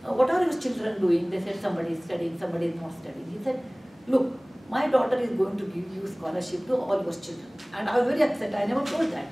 uh, what are your children doing? They said, somebody is studying, somebody is not studying. He said, look, my daughter is going to give you scholarship to all your children. And I was very upset, I never told that.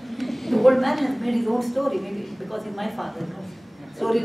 The old man has made his own story, maybe because he's my father. No? Story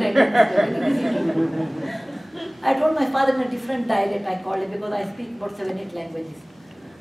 I told my father in a different dialect, I called him because I speak about seven, eight languages.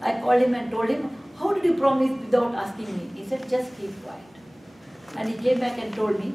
I called him and told him, how did you promise without asking me? He said, just keep quiet. And he came back and told me,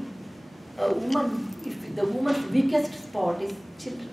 a woman, if the woman's weakest spot is children.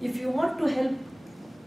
If you want to help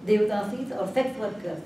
Devadasis or sex workers,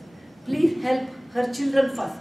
please help her children first.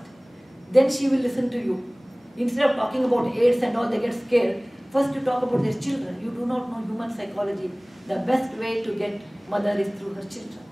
Then she will listen to you. Instead of talking about AIDS and all, they get scared. First you talk about their children. You do not know human psychology. The best way to get mother is through her children.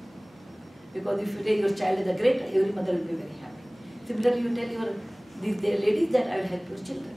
Because if you tell your child is a great, every mother will be very happy. Similarly, you tell your these ladies that I will help your children.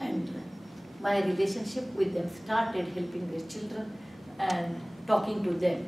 And my relationship with them started helping their children and talking to them.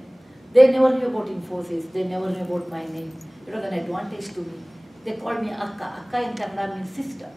They never knew about Infosys, they never knew about my name. It was an advantage to me. They called me Akka. Akka in Kannada means sister.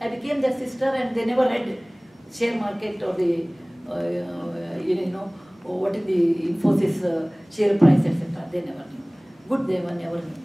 I became their sister and they never read share market or the uh, uh, you know, what is the Infosys uh, share price, etc. They never knew. Good, they were never knew.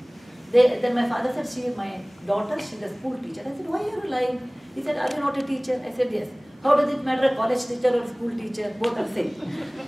They, then my father said, she is my daughter, she's a school teacher. I said, why are you lying? He said, are you not a teacher? I said, yes. How does it matter, a college teacher or school teacher? Both are same.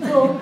So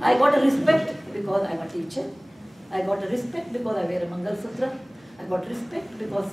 I got a respect because I'm a teacher. I got respect because I wear a Mangal Sutra. I got respect because,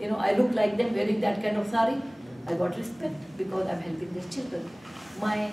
you know, I look like them wearing that kind of sari. I got respect because I'm helping their children. My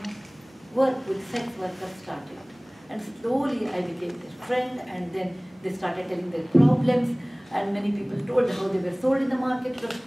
work with sex workers started. And slowly I became their friend and then they started telling their problems and many people told how they were sold in the market. It was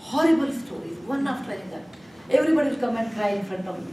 horrible stories, one after another. Everybody would come and cry in front of me.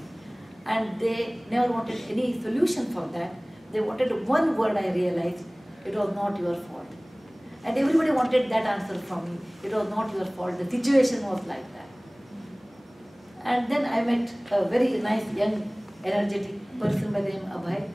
And they never wanted any solution for that. They wanted one word I realized, it was not your fault. And everybody wanted that answer from me. It was not your fault. The situation was like that. And then I met a very nice, young, energetic person by the name Abhay,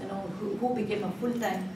you know, who, who became a full-time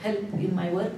help in my work.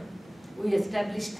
We established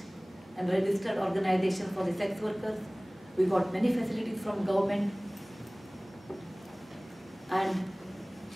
and registered organization for the sex workers. We got many facilities from government. And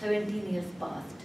17 years passed.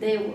They,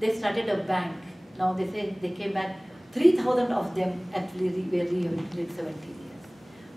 they started a bank. Now they say they came back. 3,000 of them actually re- were rehabilitated 17 years.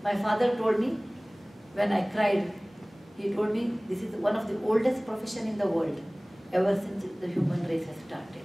My father told me, when I cried, he told me this is one of the oldest profession in the world ever since the human race has started.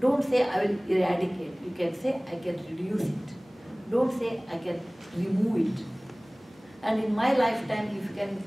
Don't say I will eradicate. You can say I can reduce it. Don't say I can remove it. And in my lifetime, if you can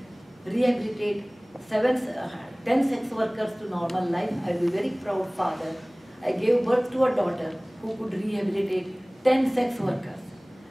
rehabilitate seven, uh, ten sex workers to normal life, I will be very proud father. I gave birth to a daughter who could rehabilitate ten sex workers.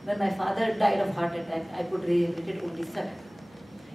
When my father died of heart attack, I could rehabilitate only seven.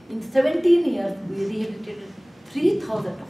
In 17 years, we rehabilitated 3,000 of them.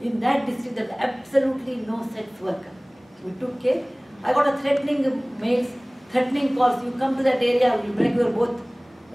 In that district, there was absolutely no sex worker. We took care. I got a threatening mails, threatening calls. You come to that area, we'll break your both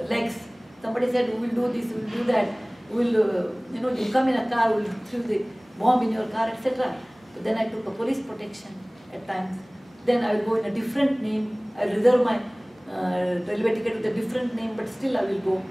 legs. Somebody said, we will do this, we will do that. Will, uh, you know, you come in a car, will throw the bomb in your car, etc. But then I took a police protection at times. Then I will go in a different name. I will reserve my uh, railway ticket with a different name, but still I will go.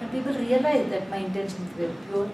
And people realize that my intentions were pure,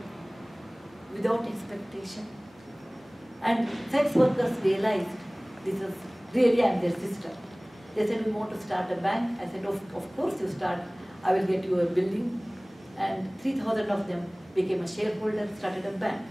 without expectation. And sex workers realized this is really I am their sister. They said, we want to start a bank. I said, of, of course you start. I will get you a building. And 3,000 of them became a shareholder, started a bank.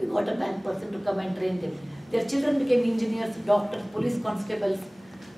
We got a bank person to come and train them. Their children became engineers, doctors, police constables,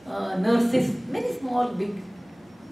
uh, nurses, many small, big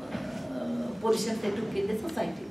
uh, positions they took in the society.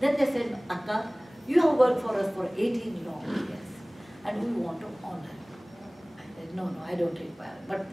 Then they said, Akka, you have worked for us for 18 long years and we want to honor. I said, no, no, I don't require. But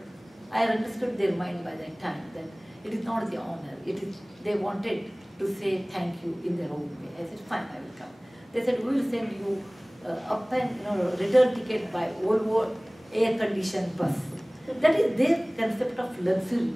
I understood their mind by that time that it is not the honor. It is they wanted to say thank you in their own way. I said, fine, I will come. They said, we will send you uh, up and you know return ticket by Volvo air-conditioned bus. That is their concept of luxury.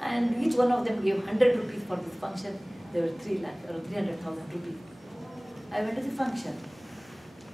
And each one of them gave 100 rupees for this function. There were 3 lakh or 300,000 rupees. I went to the function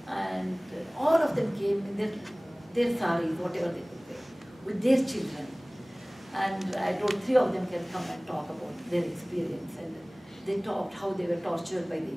and uh, all of them came in their, their saris, whatever they could wear, with their children. And I told three of them can come and talk about their experience. And they talked how they were tortured by the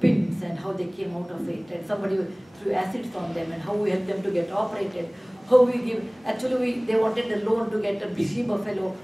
pins and how they came out of it. And somebody threw acids on them and how we helped them to get operated. How we give, actually we, they wanted a loan to get a bushy buffalo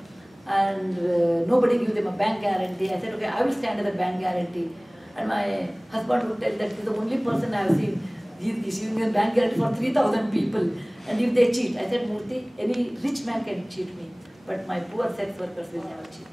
and uh, nobody gave them a bank guarantee. I said, okay, I will stand as a bank guarantee. And my husband would tell that he's the only person I have seen. He's giving a bank guarantee for 3,000 people. And if they cheat, I said, Murthy, any rich man can cheat me. But my poor sex workers will never cheat.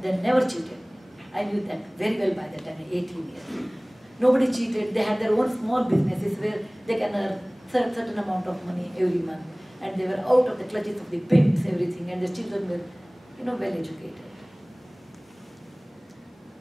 They never cheated. I knew that very well by that time, 18 years. Nobody cheated. They had their own small businesses where they can earn cer- certain amount of money every month. And they were out of the clutches of the pimps, everything. And the children were, you know, well educated.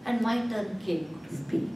And my turn came to speak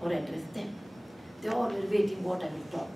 or address them. They all were waiting what I will talk.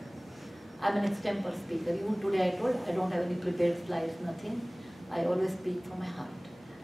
I'm an extempore speaker. Even today I told I don't have any prepared slides, nothing. I always speak from my heart.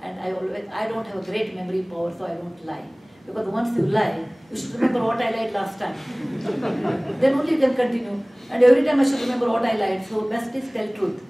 And I always I don't have a great memory power, so I don't lie. Because once you lie, you should remember what I lied last time. then only you can continue. And every time I should remember what I lied. So best is tell truth.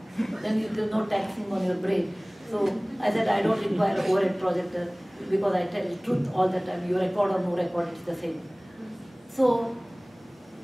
Then you, there's no taxing on your brain. So I said I don't require a overhead projector. because I tell truth all the time. You record or no record, it's the same. So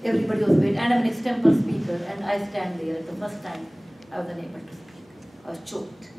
everybody was waiting, and I'm an extempore speaker, and I stand there. The first time I was unable to speak. I was choked.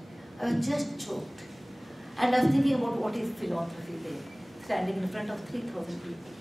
I was just choked. And I was thinking about what is philanthropy there, standing in front of 3,000 people.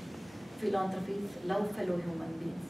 Philanthropy is love fellow human beings.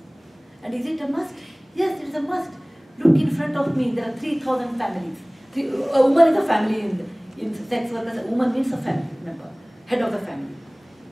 And is it a must? Yes, it is a must. Look in front of me, there are 3,000 families. Three, a woman is a family in, in sex workers. A woman means a family member, head of the family.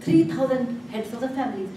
3,000 heads of the families.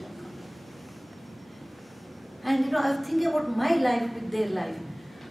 And you know, I was thinking about my life with their life.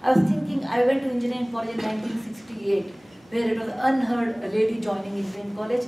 I was thinking, I went to engineering college in 1968, where it was unheard a lady joining engineering college.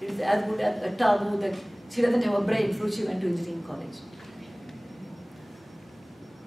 It is as good as a taboo that she doesn't have a brain, so she went to engineering college.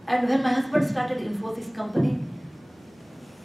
And when my husband started Infosys company,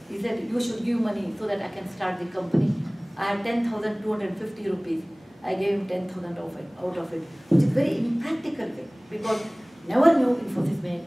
he said, you should give money so that I can start the company. I had 10,250 rupees. I gave him 10,000 out of it, which is very impractical way because never knew Infosys may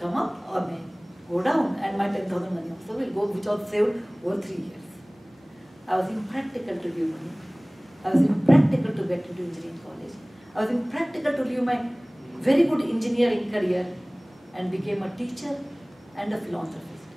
come up or may go down and my 10,000 money also will go, which was saved over three years. I was impractical to give money. I was impractical to get into engineering college. I was impractical to leave my very good engineering career and became a teacher and a philanthropist.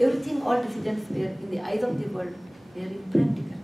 Everything, all decisions were in the eyes of the world, were impractical.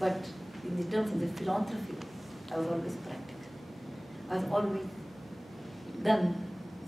But in the terms of the philanthropy, I was always practical. I was always done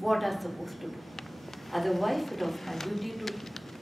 what I was supposed to do. As a wife, it was my duty to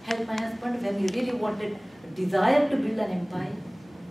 help my husband when he really wanted desire to build an empire.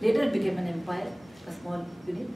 Later became an empire, a small unit.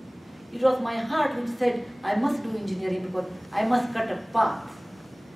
It was my heart which said, I must do engineering because I must cut a path.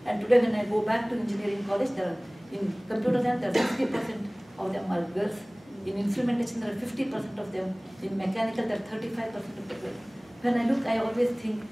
And today when I go back to engineering college, there are, in computer science, there are 60% of them are girls. In instrumentation, there are 50% of them. In mechanical, there are 35% of the girls. When I look, I always think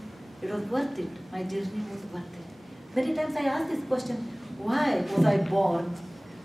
it was worth it. My journey was worth it. Many times I ask this question, why was I born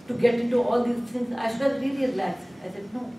to get into all these things? I should have really relaxed. I said, no.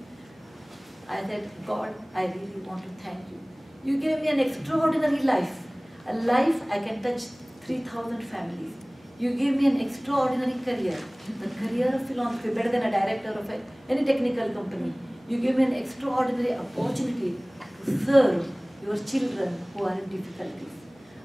I said, God, I really want to thank you. You gave me an extraordinary life, a life I can touch 3,000 families. You gave me an extraordinary career, the career of philanthropy, better than a director of a, any technical company. You gave me an extraordinary opportunity to serve your children who are in difficulties.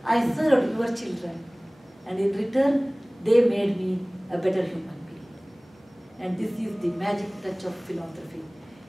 I served your children, and in return, they made me a better human. And this is the magic touch of philanthropy.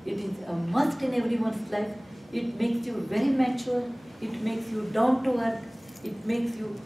It is a must in everyone's life. It makes you very mature. It makes you down to earth. It makes you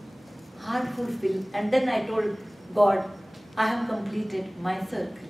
heart fulfilled. And then I told God, I have completed my circle.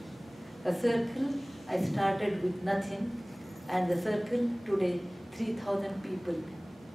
A circle, I started with nothing. And the circle today, 3,000 people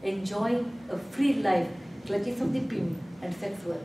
enjoy a free life, clutches of the pimp and sex work.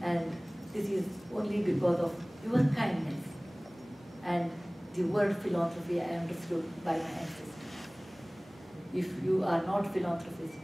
And this is only because of your kindness. And the word philanthropy I understood by my ancestors. If you are not philanthropist,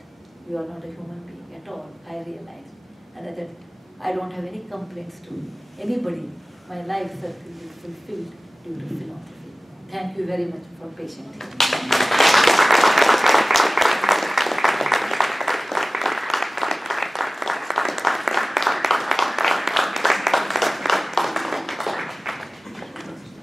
you are not a human being at all, I realized. And I said, I don't have any complaints to anybody. My life is fulfilled due to philanthropy. Thank you very much for patiently.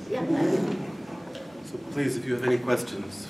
Yeah, I will. So please, if you have any questions.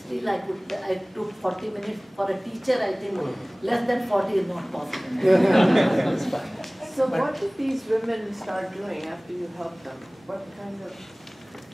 Still, I could, I took 40 minutes for a teacher, I think less than 40 is not possible. So what did these women start doing after you helped them? What kind of,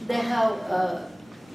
They have, uh,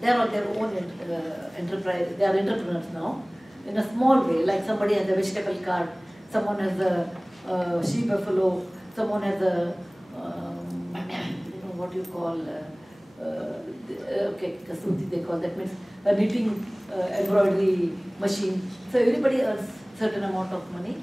they're on their own uh, enterprise, they are entrepreneurs now, in a small way, like somebody has a vegetable cart, someone has a uh, sheep buffalo, someone has a, um, you know, what you call, uh, uh, okay, kasuti they call, that means a knitting uh, embroidery machine. So everybody earns certain amount of money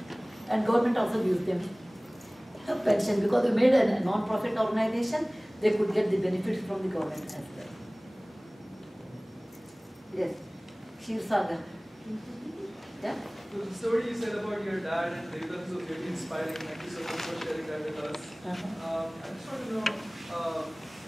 and government also gives them a pension because they made a non-profit organization, they could get the benefits from the government as well. Yes, Kshir Sagar. Yeah? The story you said about your dad and Devdas was really inspiring. Thank you so much for sharing that with us. Uh-huh. Um, I just want to know, uh,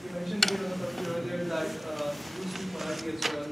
you mentioned you know, earlier that uh, you speak Marathi as well.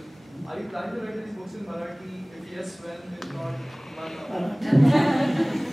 Are you planning to write these books in Marathi? If yes, when? If not, when?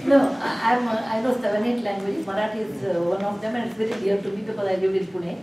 no, I, I'm, uh, I know seven, eight languages. Marathi is uh, one of them and it's very dear to me because I live in Pune.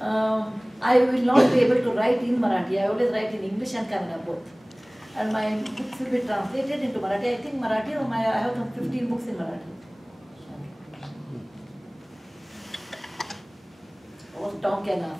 Um, I will not be able to write in Marathi. I always write in English and Kannada both. And my books will be translated into Marathi. I think Marathi, or my, I have some 15 books in Marathi. What Tom can them.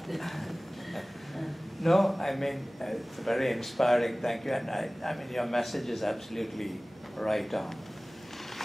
No, I mean, it's very inspiring, thank you. And I, I mean, your message is absolutely right on.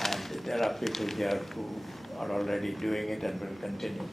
And there are people here who are already doing it and will continue.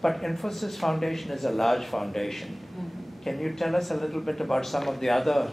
But Infosys Foundation is a large foundation. Mhm. Can you tell us a little bit about some of the other,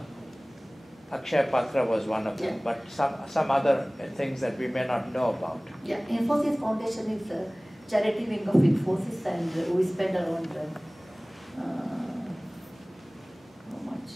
Akshay Patra was one of them, Yeah. but some, some other things that we may not know about? Yeah, Infosys Foundation is a charity wing of Infosys and we spend around, uh, how much?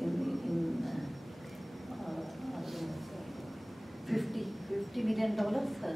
In, in, uh, uh, I don't know, 50, 50 million dollars, uh,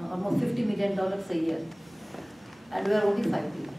uh, almost 50 million dollars a year. And we are only five people.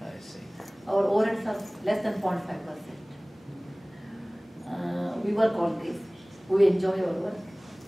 I see. Our overheads are less than 0.5 percent. Uh, we work all days. We enjoy our work,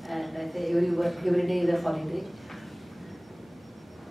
and I say every work, every day is a holiday.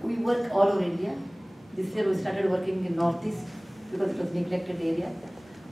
We work all over India. This year we started working in Northeast because it was neglected area.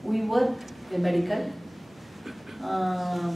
We work in medical. Uh,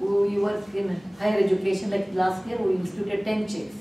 we work in higher education. Like last year, we instituted 10 chairs,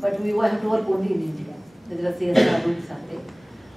but we have to work only in India. There are CSR rules are there.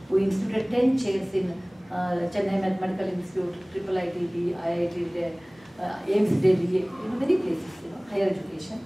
We instituted 10 chairs in Chennai Mathematical Institute, Triple ITB, IIT, uh, AIIMS Delhi, you know, many places, you know, higher education,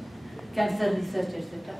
cancer research, etc.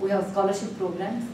We have scholarship programs.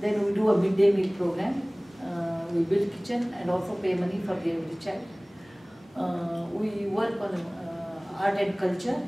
Then we do a midday meal program. Uh, we build kitchen and also pay money for the every child. Uh, we work on uh, art and culture.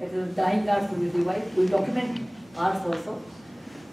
Like the dying arts we revive. We document arts also.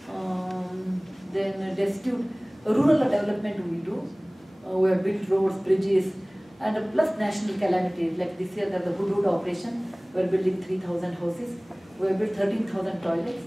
Um, then uh, destitute rural development we do. Uh, we have built roads, bridges, and plus national calamities. Like this year, there's the Hudhud operation. We're building 3,000 houses. We have built 13,000 toilets.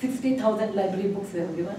60,000 library books we have given.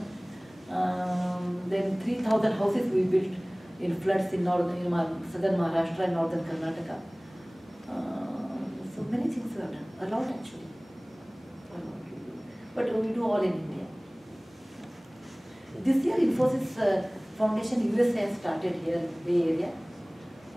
Um, then 3,000 houses we built in floods in northern, in southern Maharashtra and northern Karnataka. Uh, so many things we have done, a lot actually. But we do all in India. This year Infosys uh, Foundation USA has started here in Bay Area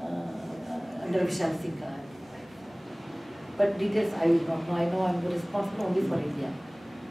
uh, under Vishal Singh. But details I will not know. I know I'm responsible only for India.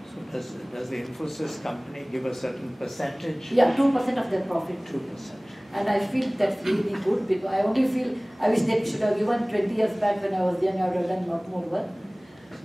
So does, does the Infosys company give a certain percentage? Yeah, 2% of their profit. Two percent. And I feel that's really good because I only feel I wish they should have given 20 years back when I was young, I would have done a lot more work.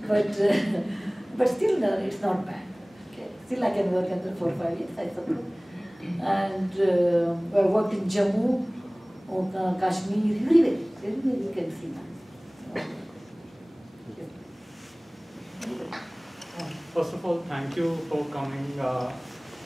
But, uh, but still, uh, it's not bad. Okay. Still, I can work another four or five years, I suppose. And uh, I worked in Jammu, or, uh, Kashmir, everywhere. Everywhere you can see now. First of all, thank you for coming. Uh,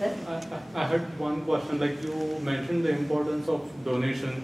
I, I- I had one question, like you mentioned the importance of donation.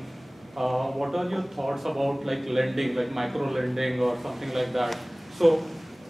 Uh, what are your thoughts about like lending, like micro lending or something like that? So,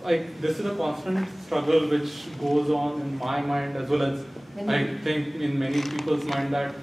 like this is a constant struggle which goes on in my mind as well as I think in many people's mind that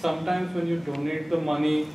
sometimes when you donate the money,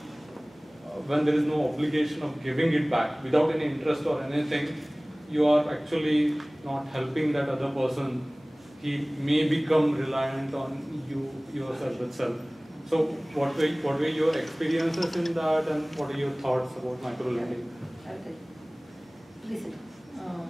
uh, when there is no obligation of giving it back without any interest or anything, you are actually not helping that other person. He may become reliant on you yourself itself. So what were, what were your experiences in that and what are your thoughts about micro lending? I'll tell you. Listen. Um,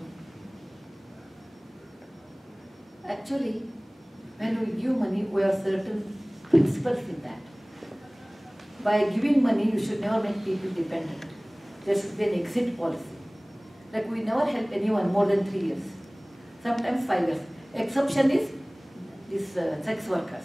actually, when we give money, we have certain principles in that. By giving money, you should never make people dependent. There should be an exit policy. Like we never help anyone more than three years, sometimes five years. Exception is these uh, sex workers.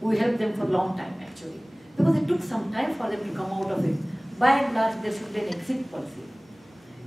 We help them for a long time actually, because it took some time for them to come out of it. By and large, there should be an exit policy.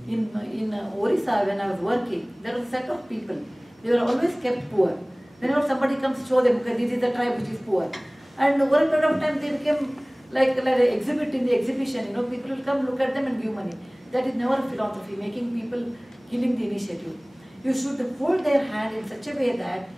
In, in uh, Orissa, when I was working, there was a set of people. They were always kept poor. Whenever somebody comes, show them, okay, this is the tribe which is poor. And over a period of time, they became like, like an exhibit in the exhibition. You know, people will come, look at them and give money. That is never a philosophy, making people, killing the initiative. You should hold their hand in such a way that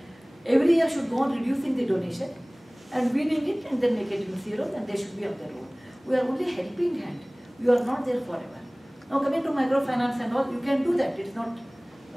every year should go on reducing the donation and winning it and then make it zero and they should be on their own. we are only helping hand. We are not there forever. Now coming to microfinance and all, you can do that. It's not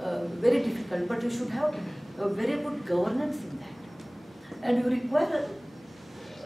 uh, very difficult, but you should have a very good governance in that. And you require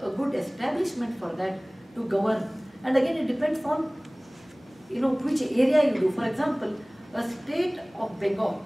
a, a good establishment for that to govern. And again, it depends on, you know, which area you do. For example, a state of Bengal,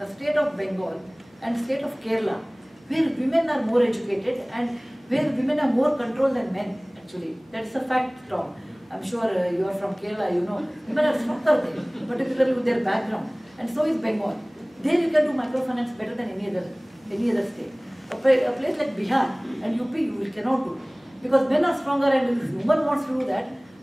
a state of Bengal and state of Kerala, where women are more educated and where women are more controlled than men, actually. That's a fact, Tom. I'm sure uh, you are from Kerala, you know. Women are stronger there, particularly with their background. And so is Bengal. There you can do microfinance better than any other, any other state. A, a place like Bihar and UP you cannot do. Because men are stronger and if woman wants to do that,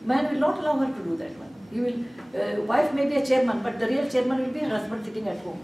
man will not allow her to do that one. He will, uh, wife may be a chairman, but the real chairman will be her husband sitting at home.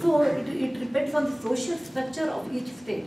So it, it depends on the social structure of each state.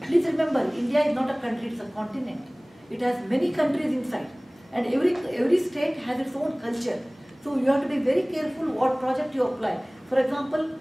Please remember, India is not a country, it's a continent. It has many countries inside. And every, every state has its own culture. So you have to be very careful what project you apply. For example,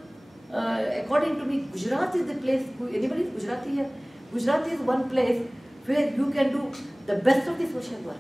uh, according to me, Gujarat is the place, anybody is Gujarati here? Gujarat is one place where you can do the best of the social work.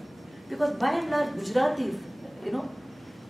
Because by and large, Gujaratis, you know,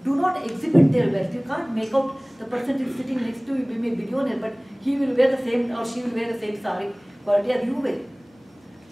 do not exhibit their wealth. You can't make out the person who is sitting next to you, maybe a billionaire, but he will wear the same or she will wear the same sari quality as you wear.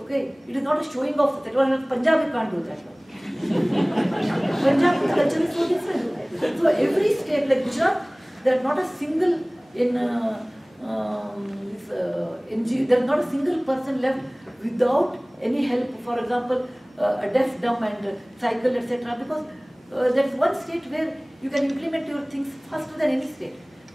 Okay? It is not a showing off. Punjab, you can't do that. Punjab culture is so different. So every state, like Gujarat, there is not a single in uh, um, this, uh, NGO, there is not a single person left without any help. For example, uh, a deaf, dumb, and cycle, etc. Because uh, there is one state where you can implement your things faster than any state.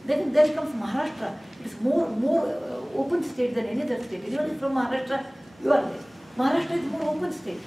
Then there comes Maharashtra. It's more more uh, open state than any other state. Anyone is from Maharashtra, you are there. Maharashtra is more open state.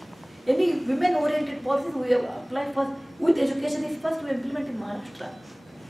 Any women-oriented policies we have applied with education is first we implement in Maharashtra.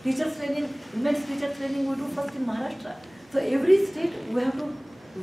Teachers training, women's teacher training we do first in Maharashtra. So every state we have to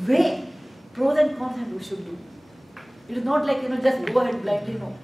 weigh pros and cons and we should do. It is not like, you know, just go ahead blindly, no.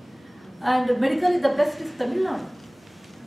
And medically the best is Tamil Nadu.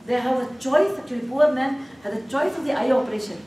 They have a choice, actually poor man has a choice of the eye operation.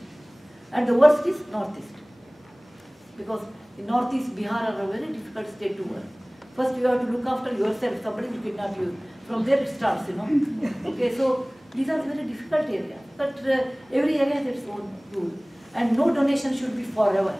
And the worst is Northeast. Because in Northeast, Bihar are a very difficult state to work. First you have to look after yourself, somebody will kidnap you. From there it starts, you know. Okay, so these are very difficult areas. But uh, every area has its own rule. And no donation should be forever.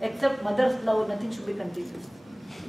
Except mother's love, nothing should be continuous.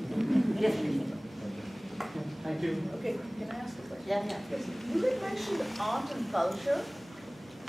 yes, please. Thank you. Okay, can I ask a question? Yeah, yeah. Yes. You had mentioned art and culture.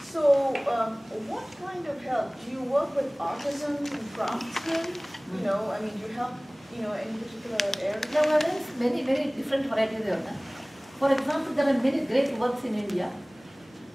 So, um, what kind of help? Do you work with artisans and craftsmen? You know, I mean, do you help, you know, any particular area? Now there is many, very different varieties of art. For example, there are many great works in India,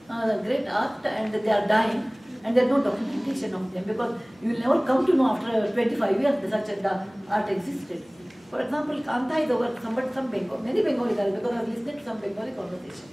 uh, great art, and they are dying, and there is no documentation of them because you will never come to know after 25 years that such a art existed. For example, Kanta is a work, some Bengal, many Bengali guys, because I have listened to some Bengali conversation.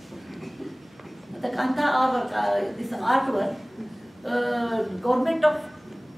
The Kanta artwork, uh, this artwork, uh, government of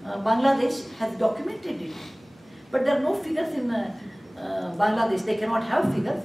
uh, Bangladesh has documented it. But there are no figures in uh, uh, Bangladesh, they cannot have figures.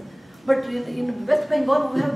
But in, in West Bengal we have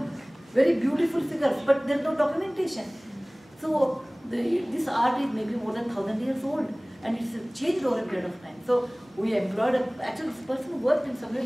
very beautiful figures, but there is no documentation. So the, this art is maybe more than thousand years old and it's changed over a period of time. So we employed, a, actually this person who worked in somewhere,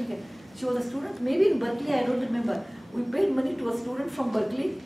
she was a student, maybe in Berkeley, I don't remember. We paid money to a student from Berkeley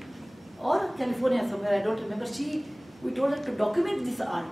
or California somewhere, I don't remember. She, we told her to document this art.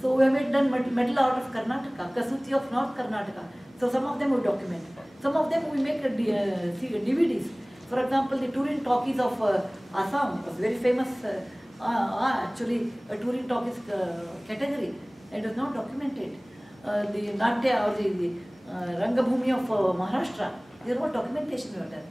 So we have done metal art of Karnataka, Kasuti of North Karnataka. So some of them we document. Some of them we make a, uh, DVDs. For example, the touring talkies of uh, Assam was very famous, uh, uh, actually a touring talkies uh, category. It is not documented. Uh, the Natya or the, the uh, Rangabhumi of uh, Maharashtra, there was documentation of that.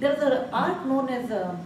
There is an art known as uh,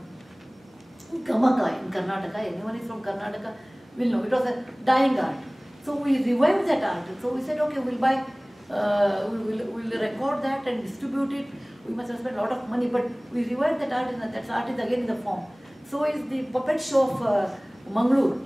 Gamaka in Karnataka. Anyone is from Karnataka will know. It was a dying art. So we revived that art. So we said, okay, we'll buy, uh, we'll, we'll record that and distribute it. We must have spent a lot of money, but we revived that art, and that art is again in the form. So is the puppet show of uh, Mangalore,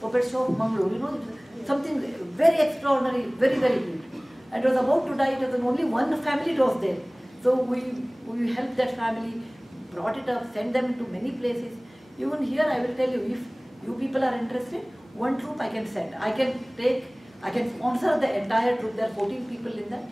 puppet show of Mangalore. You know, something very extraordinary, very, very good. And it was about to die, it was only one family was there. So we, we helped that family, brought it up, sent them to many places. Even here I will tell you, if you people are interested, one troupe I can send. I can take, I can sponsor the entire troupe. There are 14 people in that.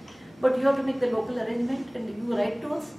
but you have to make the local arrangement and you write to us,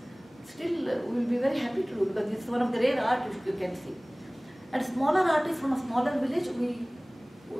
still uh, we will be very happy to do because it's one of the rare art you can see. And smaller artists from a smaller village, we,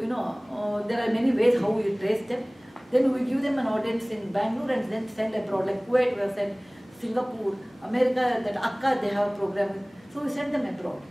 you know, uh, there are many ways how we trace them. Then we give them an audience in Bangalore and then send abroad, like Kuwait, we have sent Singapore, America, that Akka, they have a program. So we send them abroad.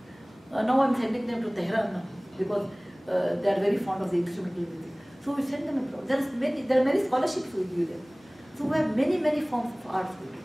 Uh, now I'm sending them to Tehran because uh, they are very fond of the instrumental music. So we send them abroad. There, is many, there are many scholarships we give them. So we have many, many forms of art we give.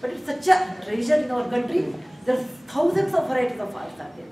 But it's such a treasure in our country. There's thousands of varieties of arts out there.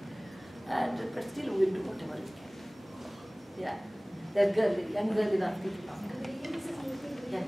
And, but still we will do whatever we can. Yeah. That girl, young girl is asking to come. Yeah.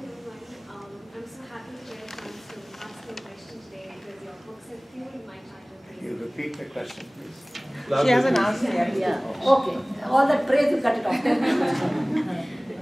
Um, I'm so happy to get a chance to ask you a question today because your books have fueled my childhood You repeat the question, please. She hasn't asked yet. Yeah, okay. All that praise you cut it off. Tell me a question.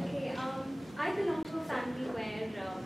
Okay, um, I belong to a family where uh,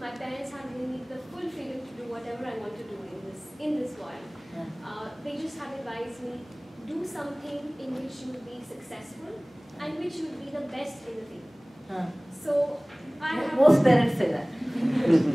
my parents have given me the full freedom to do whatever I want to do in this in this world. Yeah. Uh, they just have advised me do something in which you will be successful and which you will be the best in the field. Huh. So I have Most parents say that.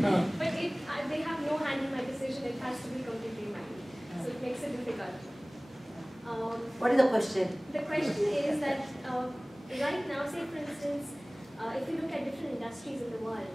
Huh. But it, I, they have no hand in my decision. It has to be completely mine. So it makes it difficult. Um, What is the question? the question is that uh, right now, say for instance, uh, if you look at different industries in the world,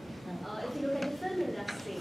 uh, if you look at the film industry,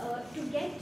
uh, to get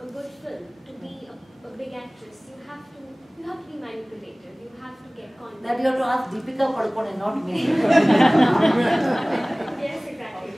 a good film, to be a, a big actress, you have to you have to be manipulated. You have to get content. That you have to ask Deepika Padukone, not me. yes, exactly.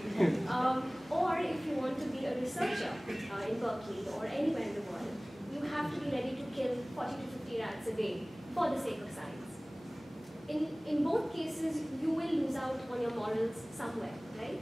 Um, or if you want to be a researcher uh, in Berkeley or anywhere in the world, you have to be ready to kill 40 to 50 rats a day for the sake of science. In, in both cases, you will lose out on your morals somewhere, right?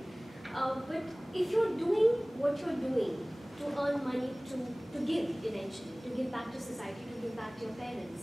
Uh, but if you're doing what you're doing to earn money to, to give eventually, to give back to society, to give back to your parents,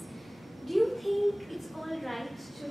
do you think it's all right to,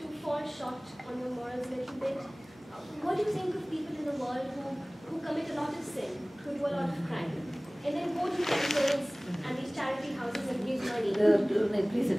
to fall short on your morals a little bit? Uh, What do you think of people in the world who, who commit a lot of sin, who do a lot of crime, and then go to temples and these charity houses and give money? Uh, no, Please,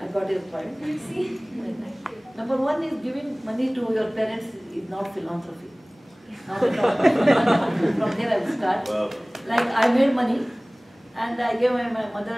I got your point. You see? Number one is giving money to your parents is not philanthropy. Not. From here I will start. Like I made money and I gave my, my mother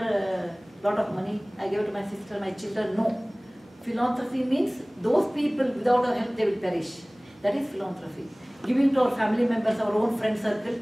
a lot of money. I gave it to my sister, my children. No. Philanthropy means those people without our help they will perish. That is philanthropy. Giving to our family members, our own friend circle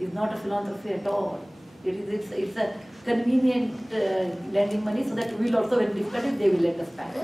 is not a philanthropy at all. It is it's, it's a convenient uh, lending money so that we will also when difficulties they will let us back.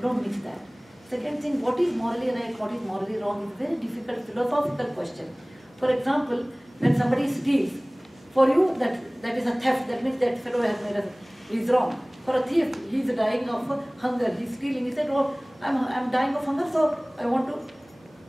Don't mix that. Second thing, what is morally right, what is morally wrong is a very difficult philosophical question. For example, when somebody steals, for you that that is a theft, that means that fellow has made a, is wrong. For a thief, he is dying of hunger, he is stealing, he said, oh, I'm, I'm dying of hunger, so I want to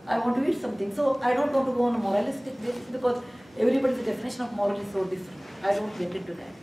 I want to eat something. So I don't want to go on a moralistic basis because everybody's definition of moral is so different. I don't get into that.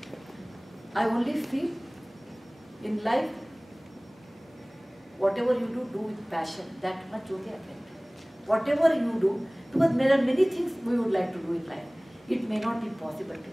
I only feel in life, whatever you do, do with passion. That much only I. Whatever you do, because there are many things we would like to do in life. It may not be possible to do.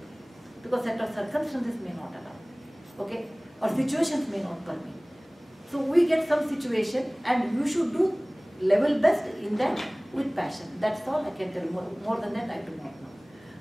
Because certain circumstances may not allow. Okay? Or situations may not permit. So we get some situation and you should do level best in that with passion. That's all I can tell you. More, more than that, I do not.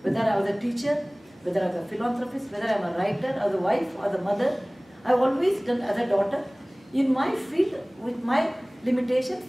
Whether I was a teacher, whether I was a philanthropist, whether I'm a writer, as a wife, as a mother, I've always done as a daughter. In my field, with my limitations,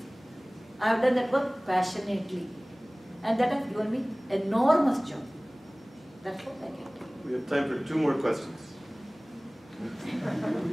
I've done that work passionately. And that has given me enormous joy. That's what I get. We have time for two more questions.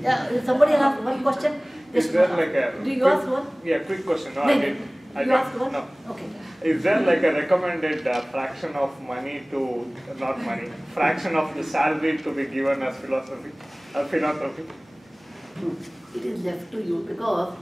Yeah, somebody asked one question. Is just- there like a Do you quick- ask one? Yeah, quick question. No, No, I no. I You don't- asked one? No. Okay. Is there like a recommended uh, fraction of money to, not money, fraction of the salary to be given as philosophy, uh, philanthropy? It is left to you because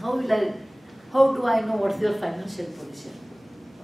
how will I, how do I know what's your financial position?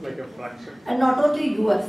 Like a fraction. And not only yours.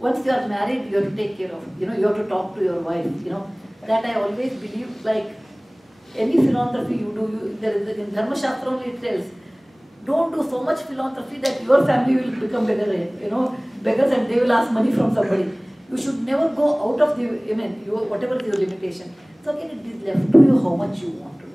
Once you are married, you have to take care of, you know, you have to talk to your wife, you know. That I always believe, like any philanthropy you do, you, there is, in Dharma Shastra only it tells, don't do so much philanthropy that your family will become beggar, you know, beggars and they will ask money from somebody. You should never go out of the, I mean, your, whatever is your limitation. So again, it is left to you how much you want to do.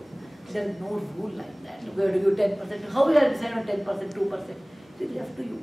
There is no rule like that. To give ten percent. How we are deciding on ten percent, two percent? It is left to you.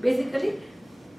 Basically,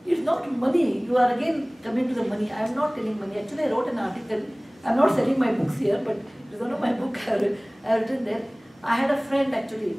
it's not money. You are again coming to the money. I am not telling money. Actually, I wrote an article. I am not selling my books here, but it's one of my book I have written there. I had a friend actually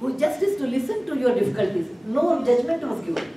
who just is to listen to your difficulties. No judgment was given.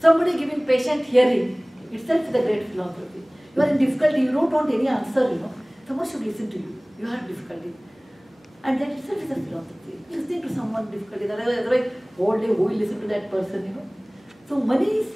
Somebody giving patient hearing itself is a great philosophy. You are in difficulty, you don't want any answer, you know. Someone should listen to you. You have difficulty. And that itself is a philosophy. Listening to someone difficulty, otherwise whole day who will listen to that person, you know. So money is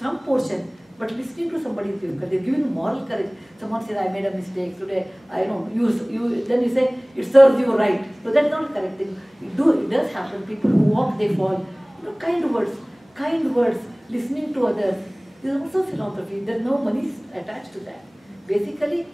some portion, but listening to somebody's difficulty, giving moral courage. Someone says, I made a mistake today, I know, you, you, then you say, it serves you right. So that's not correct thing. It, do, it does happen. People who walk, they fall. You know, kind words, kind words, listening to others. Is also philanthropy. There's no money attached to that. Basically,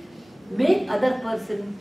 make other person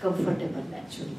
comfortable actually.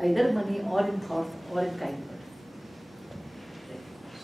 Either money or in thoughts or in kind words.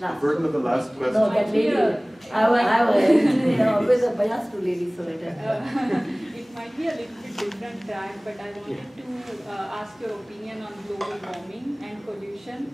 The burden of the last question. No, that lady, I was, I was actually always a bias to ladies, so it Uh, It might be a little bit different track, but I wanted to uh, ask your opinion on global warming and pollution,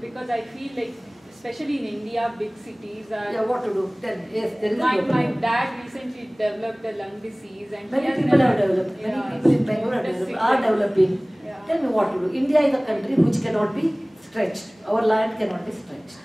because I feel like, especially in India, big cities are. Yeah, are. what to do? Tell me. Yes, there is a My, global my dad recently developed a lung disease and he Many has people never- have developed, many people in Bangalore have noticed developed, it, are developing. Yeah. Tell me what to do. India is a country which cannot be stretched. Our land cannot be stretched.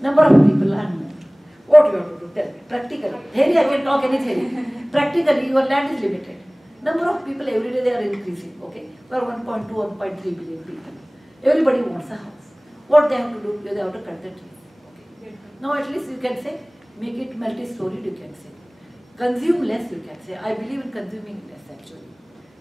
Number of people more. What you have to do? Tell me. Practically. Theory, I can talk any theory. Practically, your land is limited. Number of people every day they are increasing. Okay, we are 1.2, 1.3 billion people. Everybody wants a house. What they have to do? They have to cut the trees. Okay. Now at least you can say, make it multi-storied. You can say, consume less. You can say. I believe in consuming less actually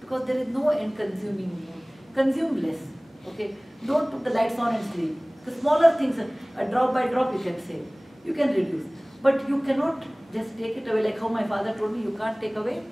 because there is no end consuming more. Consume less, okay? Don't put the lights on and sleep. The smaller things, a drop by drop you can save, you can reduce. But you cannot just take it away like how my father told me, you can't take away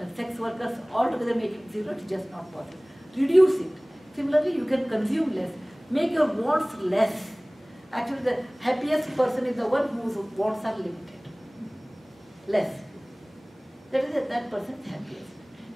uh, sex workers altogether make it zero, it's just not possible. Reduce it. Similarly, you can consume less. Make your wants less. Actually, the happiest person is the one whose wants are limited. Less. That is that person happiest.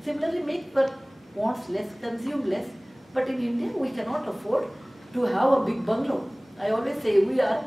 Similarly, make your wants less, consume less. But in India, we cannot afford to have a big bungalow. I always say we are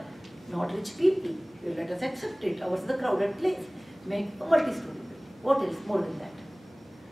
not rich people. Let us accept it. Ours is a crowded place. Make a multi-story building. What else more than that?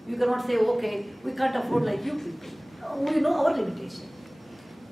You cannot say, okay, we can't afford like you people. No, we know our limitation.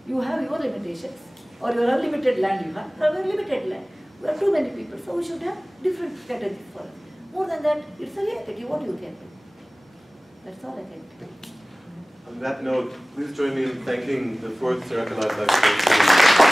You have your limitations, or your unlimited land you have, or limited land. We are too many people, so we should have different strategies for us. More than that, it's a reality, what you can do. That's all I can do. On that note, please join me in thanking the fourth Sarah Kailath Lecture.